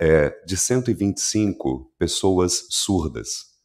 é, de 125 pessoas surdas.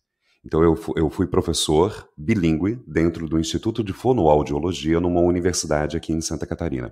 Então, eu, eu fui professor bilíngue dentro do Instituto de Fonoaudiologia numa universidade aqui em Santa Catarina.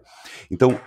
Então,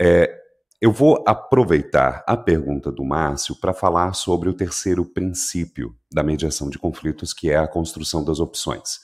é, eu vou aproveitar a pergunta do Márcio para falar sobre o terceiro princípio da mediação de conflitos, que é a construção das opções.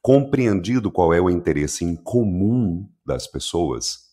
Compreendido qual é o interesse em comum das pessoas,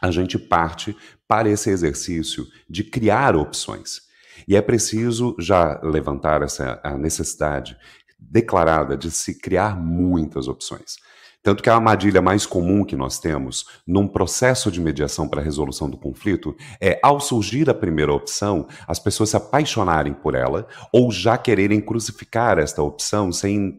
a gente parte para esse exercício de criar opções. E é preciso já levantar essa a necessidade declarada de se criar muitas opções. Tanto que a armadilha mais comum que nós temos num processo de mediação para resolução do conflito é, ao surgir a primeira opção, as pessoas se apaixonarem por ela ou já quererem crucificar esta opção sem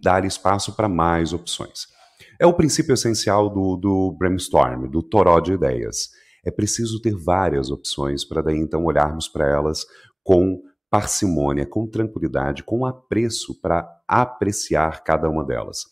dar espaço para mais opções. É o princípio essencial do, do brainstorm, do toró de ideias. É preciso ter várias opções para daí então olharmos para elas com parcimônia, com tranquilidade, com apreço para apreciar cada uma delas.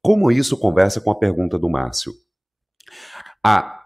Como isso conversa com a pergunta do Márcio? A,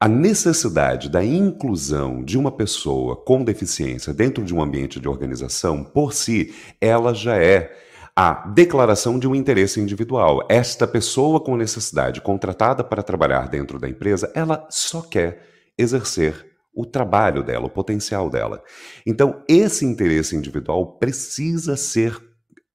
a necessidade da inclusão de uma pessoa com deficiência dentro de um ambiente de organização, por si, ela já é a declaração de um interesse individual. Esta pessoa com necessidade contratada para trabalhar dentro da empresa, ela só quer exercer o trabalho dela, o potencial dela. Então, esse interesse individual precisa ser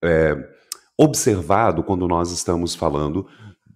é, observado quando nós estamos falando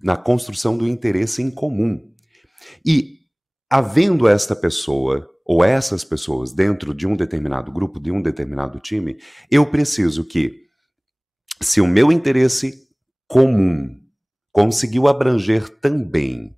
na construção do interesse em comum. E havendo esta pessoa ou essas pessoas dentro de um determinado grupo, de um determinado time, eu preciso que, se o meu interesse comum conseguiu abranger também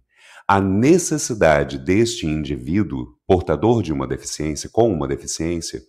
a necessidade deste indivíduo portador de uma deficiência, com uma deficiência,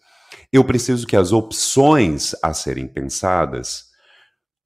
eu preciso que as opções a serem pensadas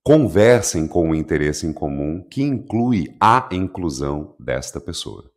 conversem com o interesse em comum que inclui a inclusão desta pessoa.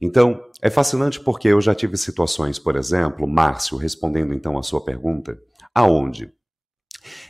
Então, é fascinante porque eu já tive situações, por exemplo, Márcio, respondendo então a sua pergunta, aonde,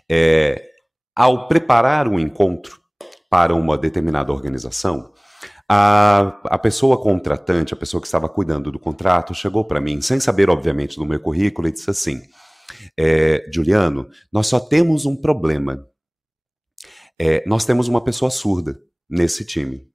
é, ao preparar um encontro para uma determinada organização, a, a pessoa contratante, a pessoa que estava cuidando do contrato, chegou para mim, sem saber, obviamente, do meu currículo, e disse assim: é, Juliano, nós só temos um problema é, nós temos uma pessoa surda nesse time.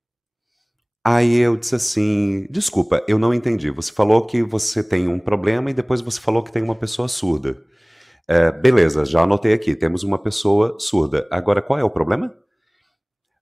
Aí eu disse assim: desculpa, eu não entendi. Você falou que você tem um problema e depois você falou que tem uma pessoa surda. É, beleza, já anotei aqui, temos uma pessoa surda. Agora, qual é o problema?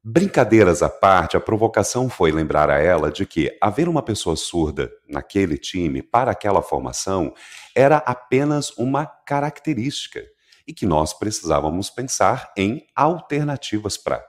Brincadeiras à parte, a provocação foi lembrar a ela de que haver uma pessoa surda naquele time, para aquela formação, era apenas uma característica e que nós precisávamos pensar em alternativas para.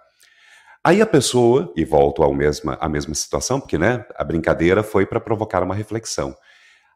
Aí a pessoa, e volto ao mesma, à mesma situação, porque né, a brincadeira foi para provocar uma reflexão.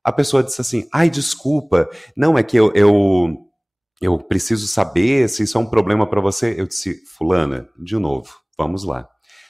A pessoa disse assim: ai, desculpa, não, é que eu, eu, eu preciso saber se isso é um problema para você. Eu disse, Fulana, de novo, vamos lá.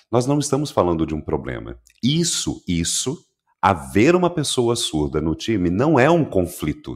Nós não estamos falando de um problema. Isso, isso, haver uma pessoa surda no time não é um conflito.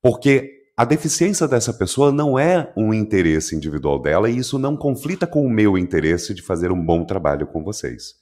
Porque a deficiência dessa pessoa não é um interesse individual dela e isso não conflita com o meu interesse de fazer um bom trabalho com vocês.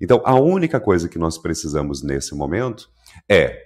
Então, a única coisa que nós precisamos nesse momento é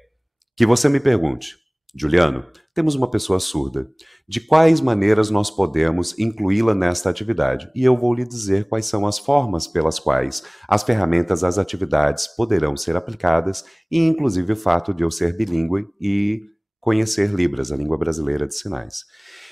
que você me pergunte, Juliano, temos uma pessoa surda. De quais maneiras nós podemos incluí-la nesta atividade? E eu vou lhe dizer quais são as formas pelas quais as ferramentas, as atividades poderão ser aplicadas, e inclusive o fato de eu ser bilíngue e conhecer Libras, a língua brasileira de sinais.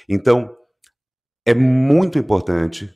Então, é muito importante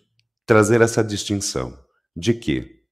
trazer essa distinção de que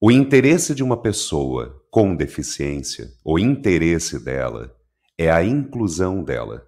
o interesse de uma pessoa com deficiência, o interesse dela, é a inclusão dela.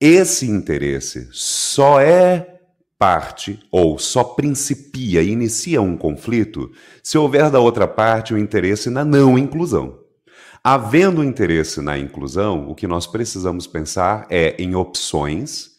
Esse interesse só é parte ou só principia, inicia um conflito se houver da outra parte o interesse na não inclusão. Havendo interesse na inclusão, o que nós precisamos pensar é em opções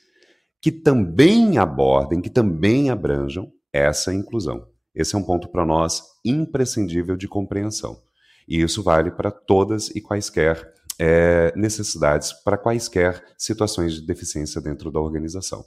que também abordem, que também abranjam essa inclusão. Esse é um ponto para nós imprescindível de compreensão. E isso vale para todas e quaisquer é, necessidades, para quaisquer situações de deficiência dentro da organização.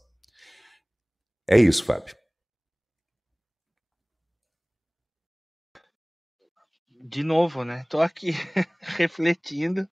É isso, Fábio. de novo, né? Tô aqui refletindo.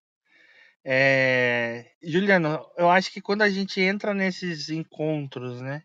É... Juliano, eu acho que quando a gente entra nesses encontros, né?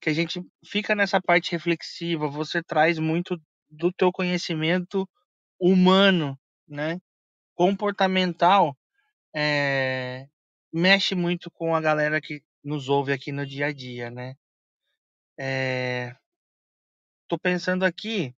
Que a gente fica nessa parte reflexiva, você traz muito do teu conhecimento humano, né? Comportamental, é... mexe muito com a galera que nos ouve aqui no dia a dia, né? É... Tô pensando aqui,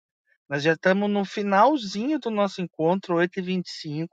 nós já estamos no finalzinho do nosso encontro, 8h25.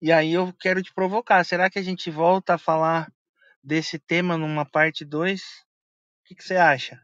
E aí eu quero te provocar. Será que a gente volta a falar desse tema numa parte 2? O que, que você acha?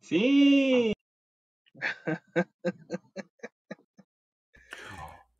Sim!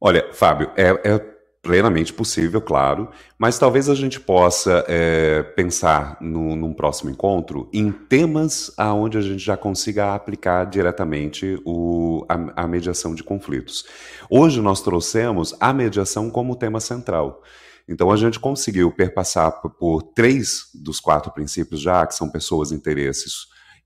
Olha, Fábio, é, é plenamente possível, claro, mas talvez a gente possa é, pensar no, num próximo encontro em temas aonde a gente já consiga aplicar diretamente o, a, a mediação de conflitos. Hoje nós trouxemos a mediação como tema central. Então a gente conseguiu perpassar por, por três dos quatro princípios já, que são pessoas, interesses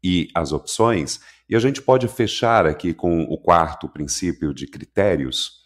e as opções, e a gente pode fechar aqui com o quarto princípio de critérios,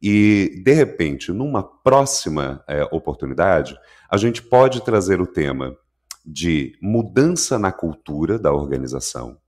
e, de repente, numa próxima é, oportunidade, a gente pode trazer o tema de mudança na cultura da organização.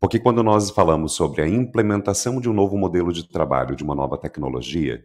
Porque quando nós falamos sobre a implementação de um novo modelo de trabalho, de uma nova tecnologia,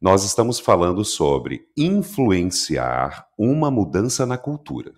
nós estamos falando sobre influenciar uma mudança na cultura,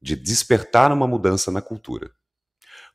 de despertar uma mudança na cultura.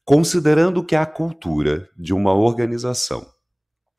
Considerando que a cultura de uma organização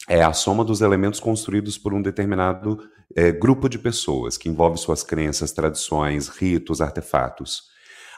é a soma dos elementos construídos por um determinado é, grupo de pessoas, que envolve suas crenças, tradições, ritos, artefatos.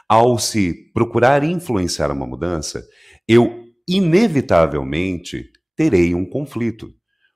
Ao se procurar influenciar uma mudança, eu inevitavelmente terei um conflito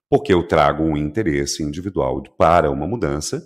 porque eu trago um interesse individual para uma mudança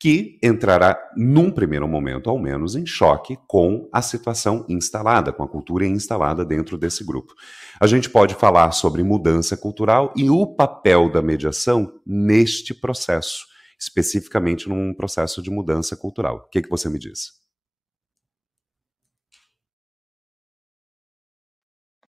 que entrará, num primeiro momento, ao menos, em choque com a situação instalada, com a cultura instalada dentro desse grupo. A gente pode falar sobre mudança cultural e o papel da mediação neste processo, especificamente num processo de mudança cultural. O que, que você me diz?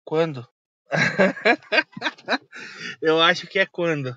Quando? eu acho que é quando.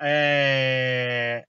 É...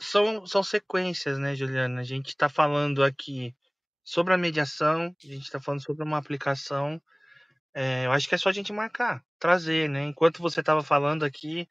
São, são sequências, né, Juliana? A gente está falando aqui sobre a mediação, a gente está falando sobre uma aplicação. É, eu acho que é só a gente marcar, trazer, né? Enquanto você estava falando aqui,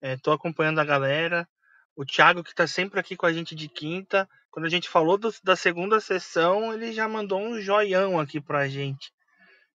estou é, acompanhando a galera. O Thiago, que está sempre aqui com a gente de quinta, quando a gente falou do, da segunda sessão, ele já mandou um joião aqui para a gente.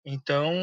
Então,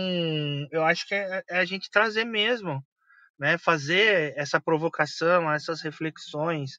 eu acho que é, é a gente trazer mesmo, né? Fazer essa provocação, essas reflexões,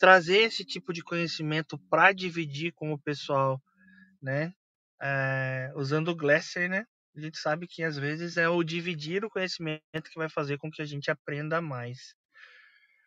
trazer esse tipo de conhecimento para dividir com o pessoal, né? É, usando o Glasser, né? A gente sabe que às vezes é o dividir o conhecimento que vai fazer com que a gente aprenda mais.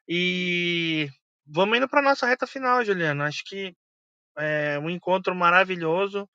E vamos indo para nossa reta final, Juliano. Acho que é um encontro maravilhoso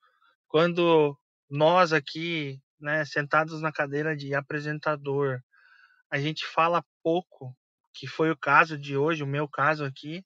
quando nós aqui, né, sentados na cadeira de apresentador, a gente fala pouco, que foi o caso de hoje, o meu caso aqui,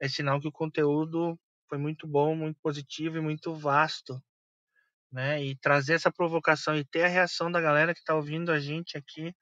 é sinal que o conteúdo foi muito bom, muito positivo e muito vasto, né? E trazer essa provocação e ter a reação da galera que está ouvindo a gente aqui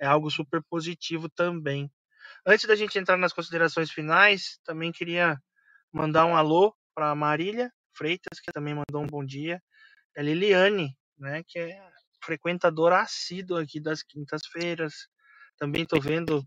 é algo super positivo também. Antes da gente entrar nas considerações finais, também queria mandar um alô para Marília Freitas, que também mandou um bom dia. É Liliane, né, que é frequentadora assídua aqui das quintas-feiras. Também estou vendo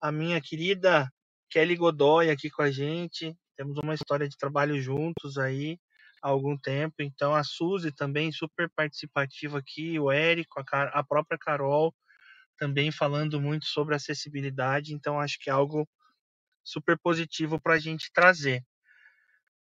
a minha querida Kelly Godoy aqui com a gente. Temos uma história de trabalho juntos aí há algum tempo. Então a Suzy também super participativa aqui, o Érico, a, a própria Carol também falando muito sobre acessibilidade. Então acho que é algo super positivo para a gente trazer.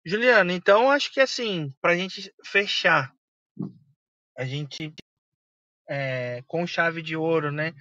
Juliano, então acho que assim, para a gente fechar, a gente é, com chave de ouro, né?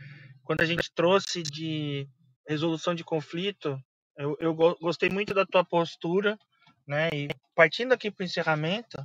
Quando a gente trouxe de resolução de conflito, eu, eu gostei muito da tua postura, né? E partindo aqui para o encerramento,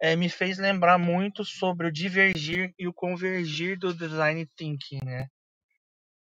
é, me fez lembrar muito sobre o divergir e o convergir do design thinking, né?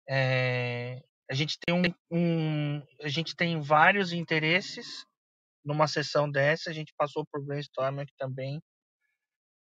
É, a gente tem um, um, a gente tem vários interesses numa sessão dessa, a gente passou por brainstorming também.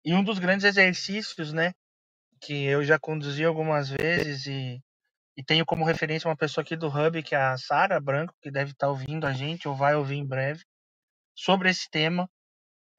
E um dos grandes exercícios, né, que eu já conduzi algumas vezes e, e tenho como referência uma pessoa aqui do Hub, que é a Sara Branco, que deve estar ouvindo a gente ou vai ouvir em breve, sobre esse tema.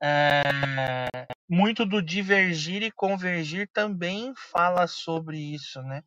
É, muito do divergir e convergir também fala sobre isso, né?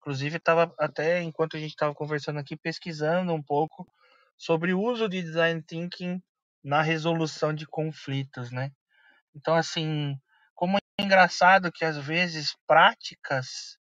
Inclusive, estava até enquanto a gente estava conversando aqui, pesquisando um pouco sobre o uso de design thinking na resolução de conflitos, né? Então, assim, como é engraçado que às vezes práticas,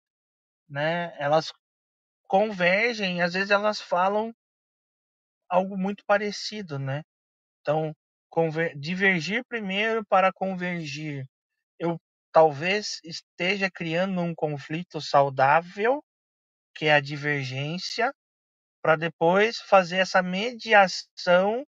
né, elas convergem, às vezes elas falam algo muito parecido, né? Então, divergir primeiro para convergir. Eu talvez esteja criando um conflito saudável, que é a divergência, para depois fazer essa mediação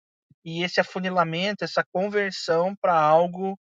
e esse afunilamento, essa conversão para algo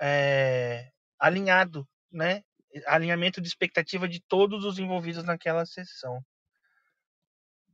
é, alinhado, né? Alinhamento de expectativa de todos os envolvidos naquela sessão.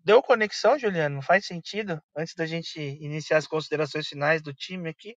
Deu conexão, Juliano? Faz sentido? Antes da gente iniciar as considerações finais do time aqui?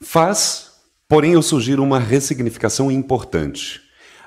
Faz, porém eu sugiro uma ressignificação importante.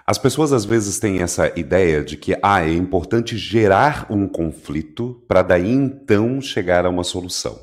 As pessoas às vezes têm essa ideia de que ah, é importante gerar um conflito para daí então chegar a uma solução.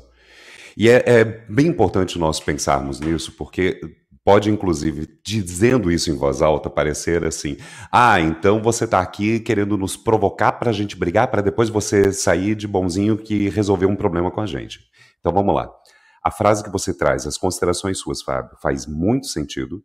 E é, é, bem importante nós pensarmos nisso, porque pode, inclusive, dizendo isso em voz alta, parecer assim: ah, então você está aqui querendo nos provocar para a gente brigar, para depois você sair de bonzinho que resolveu um problema com a gente. Então vamos lá. A frase que você traz, as considerações suas, Fábio, faz muito sentido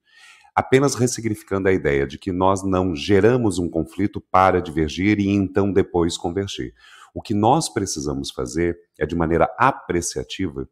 apenas ressignificando a ideia de que nós não geramos um conflito para divergir e então depois convergir. O que nós precisamos fazer é, de maneira apreciativa,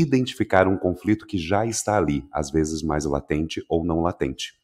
identificar um conflito que já está ali, às vezes mais latente ou não latente.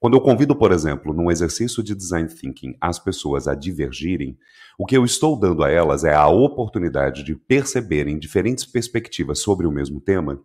Quando eu convido, por exemplo, num exercício de design thinking, as pessoas a divergirem, o que eu estou dando a elas é a oportunidade de perceberem diferentes perspectivas sobre o mesmo tema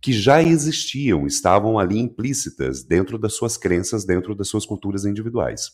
que já existiam, estavam ali implícitas dentro das suas crenças, dentro das suas culturas individuais.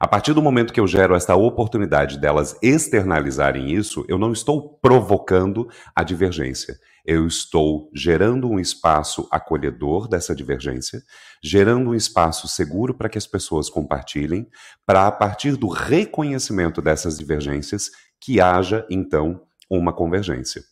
A partir do momento que eu gero esta oportunidade delas externalizarem isso, eu não estou provocando a divergência. Eu estou gerando um espaço acolhedor dessa divergência, gerando um espaço seguro para que as pessoas compartilhem, para a partir do reconhecimento dessas divergências que haja então uma convergência.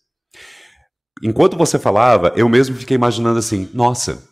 Enquanto você falava, eu mesmo fiquei imaginando assim: nossa,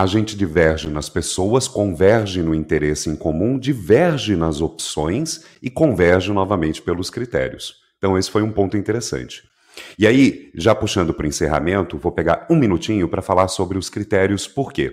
a gente diverge nas pessoas, converge no interesse em comum, diverge nas opções e converge novamente pelos critérios. Então, esse foi um ponto interessante. E aí, já puxando para o encerramento, vou pegar um minutinho para falar sobre os critérios, por quê?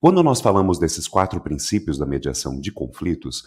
Quando nós falamos desses quatro princípios da mediação de conflitos,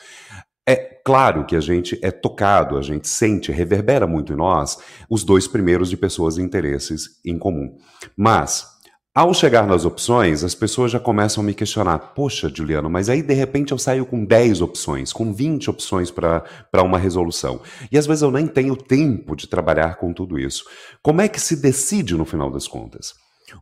é claro que a gente é tocado, a gente sente, reverbera muito em nós os dois primeiros de pessoas e interesses em comum. Mas ao chegar nas opções, as pessoas já começam a me questionar: poxa, Juliano, mas aí de repente eu saio com 10 opções, com 20 opções para uma resolução. E às vezes eu nem tenho tempo de trabalhar com tudo isso. Como é que se decide no final das contas?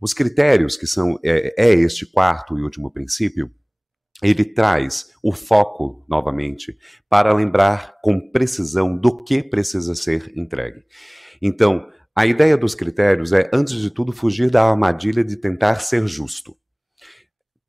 Os critérios, que são é, é este quarto e último princípio, ele traz o foco, novamente, para lembrar com precisão do que precisa ser entregue. Então, a ideia dos critérios é, antes de tudo, fugir da armadilha de tentar ser justo.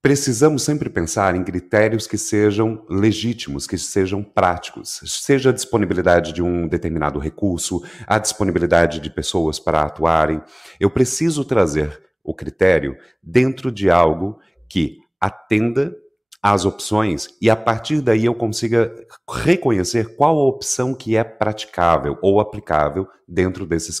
Precisamos sempre pensar em critérios que sejam legítimos, que sejam práticos, seja a disponibilidade de um determinado recurso, a disponibilidade de pessoas para atuarem. Eu preciso trazer o critério dentro de algo que atenda as opções e a partir daí eu consiga reconhecer qual a opção que é praticável ou aplicável dentro desses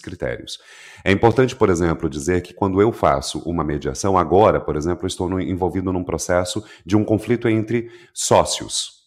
critérios. É importante, por exemplo, dizer que quando eu faço uma mediação, agora, por exemplo, estou no, envolvido num processo de um conflito entre sócios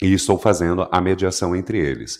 e estou fazendo a mediação entre eles.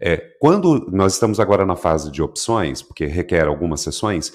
É, quando nós estamos agora na fase de opções, porque requer algumas sessões,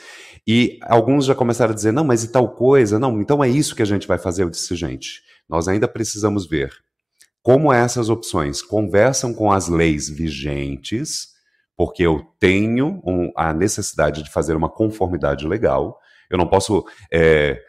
e alguns já começaram a dizer, não, mas e tal coisa? Não, então é isso que a gente vai fazer. Eu disse, gente, nós ainda precisamos ver como essas opções conversam com as leis vigentes, porque eu tenho um, a necessidade de fazer uma conformidade legal. Eu não posso é,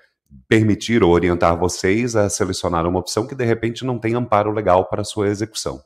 permitir ou orientar vocês a selecionar uma opção que de repente não tem amparo legal para sua execução.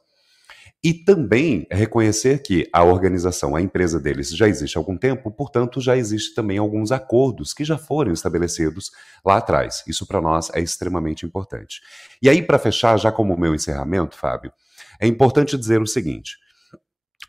E também reconhecer que a organização, a empresa deles já existe há algum tempo, portanto, já existe também alguns acordos que já foram estabelecidos lá atrás. Isso para nós é extremamente importante. E aí, para fechar, já como meu encerramento, Fábio, é importante dizer o seguinte.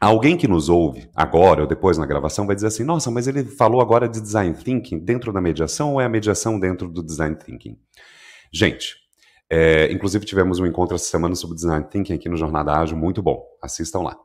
Alguém que nos ouve agora ou depois na gravação vai dizer assim: nossa, mas ele falou agora de design thinking dentro da mediação ou é a mediação dentro do design thinking? Gente, é, inclusive, tivemos um encontro essa semana sobre Design Thinking aqui no Jornada Ágil, muito bom. Assistam lá.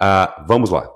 Uh, vamos lá.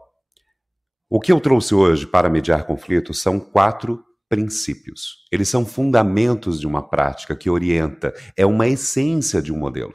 O que eu trouxe hoje para mediar conflitos são quatro princípios. Eles são fundamentos de uma prática que orienta, é uma essência de um modelo.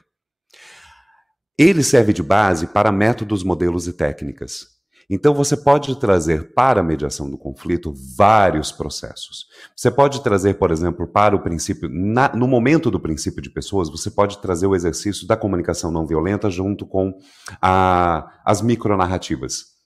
Ele serve de base para métodos, modelos e técnicas. Então você pode trazer para a mediação do conflito vários processos. Você pode trazer, por exemplo, para o princípio, na, no momento do princípio de pessoas, você pode trazer o exercício da comunicação não violenta junto com a, as micronarrativas.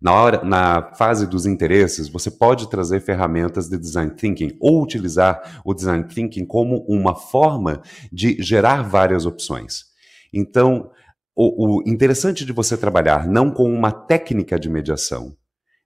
Na, hora, na fase dos interesses, você pode trazer ferramentas de design thinking ou utilizar o design thinking como uma forma de gerar várias opções. Então, o, o interessante de você trabalhar não com uma técnica de mediação,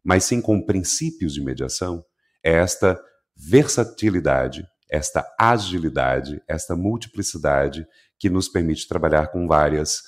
mas sim com princípios de mediação, é esta versatilidade, esta agilidade, esta multiplicidade que nos permite trabalhar com várias,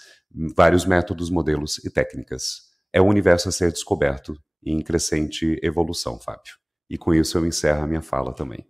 vários métodos, modelos e técnicas. É um universo a ser descoberto em crescente evolução, Fábio. E com isso eu encerro a minha fala também.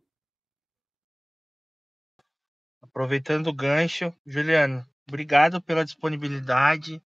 Aproveitando o gancho, Juliano, obrigado pela disponibilidade,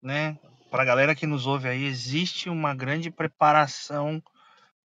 né? Para a galera que nos ouve aí, existe uma grande preparação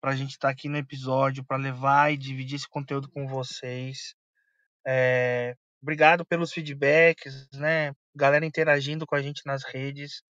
para a gente estar tá aqui no episódio, para levar e dividir esse conteúdo com vocês. É, obrigado pelos feedbacks, né? Galera interagindo com a gente nas redes.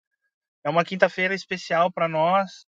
É uma quinta-feira especial para nós,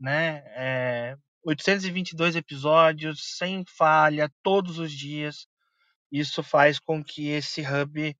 né? É, 822 episódios, sem falha, todos os dias. Isso faz com que esse hub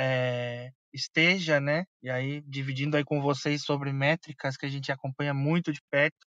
é, esteja, né? E aí, dividindo aí com vocês sobre métricas que a gente acompanha muito de perto,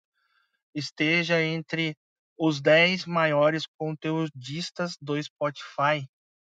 esteja entre os 10 maiores conteudistas do Spotify,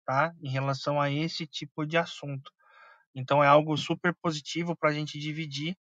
tá? Em relação a esse tipo de assunto. Então é algo super positivo para a gente dividir.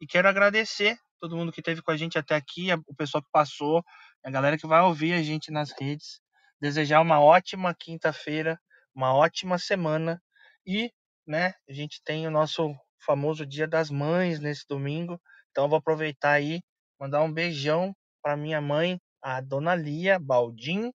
E quero agradecer todo mundo que esteve com a gente até aqui, o pessoal que passou, a galera que vai ouvir a gente nas redes. Desejar uma ótima quinta-feira, uma ótima semana e, né, a gente tem o nosso famoso Dia das Mães nesse domingo. Então vou aproveitar aí, mandar um beijão para minha mãe, a dona Lia Baldim,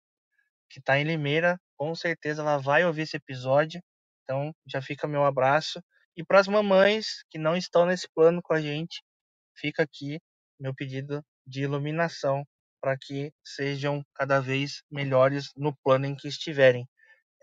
que está em Limeira. Com certeza ela vai ouvir esse episódio. Então já fica meu abraço. E para as mamães que não estão nesse plano com a gente, fica aqui meu pedido de iluminação para que sejam cada vez melhores no plano em que estiverem.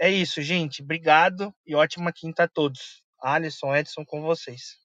É isso, gente. Obrigado e ótima quinta a todos. Alisson, Edson, com vocês.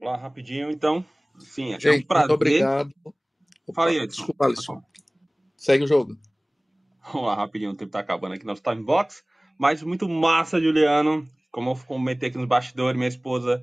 Lá, rapidinho, então. Sim, é Gente, um prazer. muito obrigado. Fala aí, Edson. Desculpa, Alisson. Segue o jogo. Vamos lá, rapidinho, o tempo tá acabando aqui nosso time box. Mas muito massa, Juliano. Como eu comentei aqui nos bastidores, minha esposa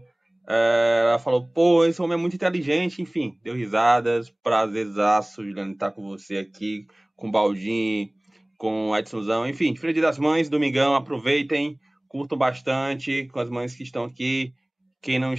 é, ela falou, pô, esse homem é muito inteligente, enfim, deu risadas, prazerzaço, Juliano, estar com você aqui, com o Baldinho, com Edsonzão, enfim, Dia das Mães, domingão, aproveitem, curtam bastante com as mães que estão aqui, quem não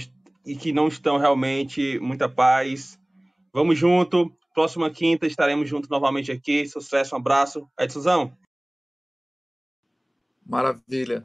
e que não estão realmente, muita paz. Vamos junto, próxima quinta estaremos juntos novamente aqui, sucesso, um abraço, Edsonzão. Maravilha.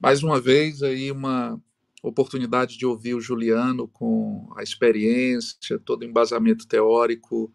Mais uma vez aí uma oportunidade de ouvir o Juliano com a experiência, todo o embasamento teórico,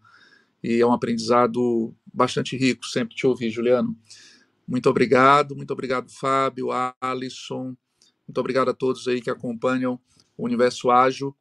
e é um aprendizado bastante rico sempre te ouvir, Juliano. Muito obrigado, muito obrigado, Fábio, Alisson, muito obrigado a todos aí que acompanham o Universo Ágil.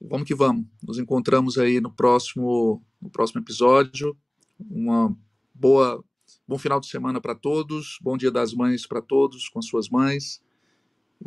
Vamos que vamos. Nos encontramos aí no próximo, no próximo episódio. Uma boa, bom final de semana para todos. Bom Dia das Mães para todos com suas mães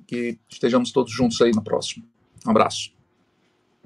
que estejamos todos juntos aí no próximo. Um abraço.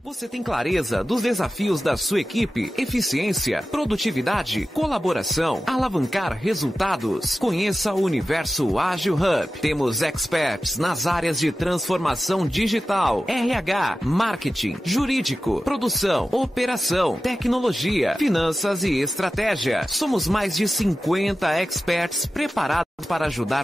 Você tem clareza dos desafios da sua equipe, eficiência, produtividade, colaboração, alavancar resultados. Conheça o Universo Ágil Hub. Temos experts nas áreas de transformação digital, RH, marketing, jurídico, produção, operação, tecnologia, finanças e estratégia. Somos mais de 50 experts preparados para ajudar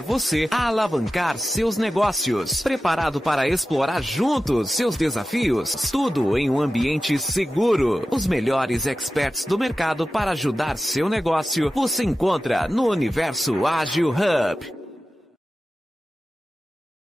você a alavancar seus negócios. Preparado para explorar juntos seus desafios? Tudo em um ambiente seguro. Os melhores experts do mercado para ajudar seu negócio você encontra no Universo Ágil Hub.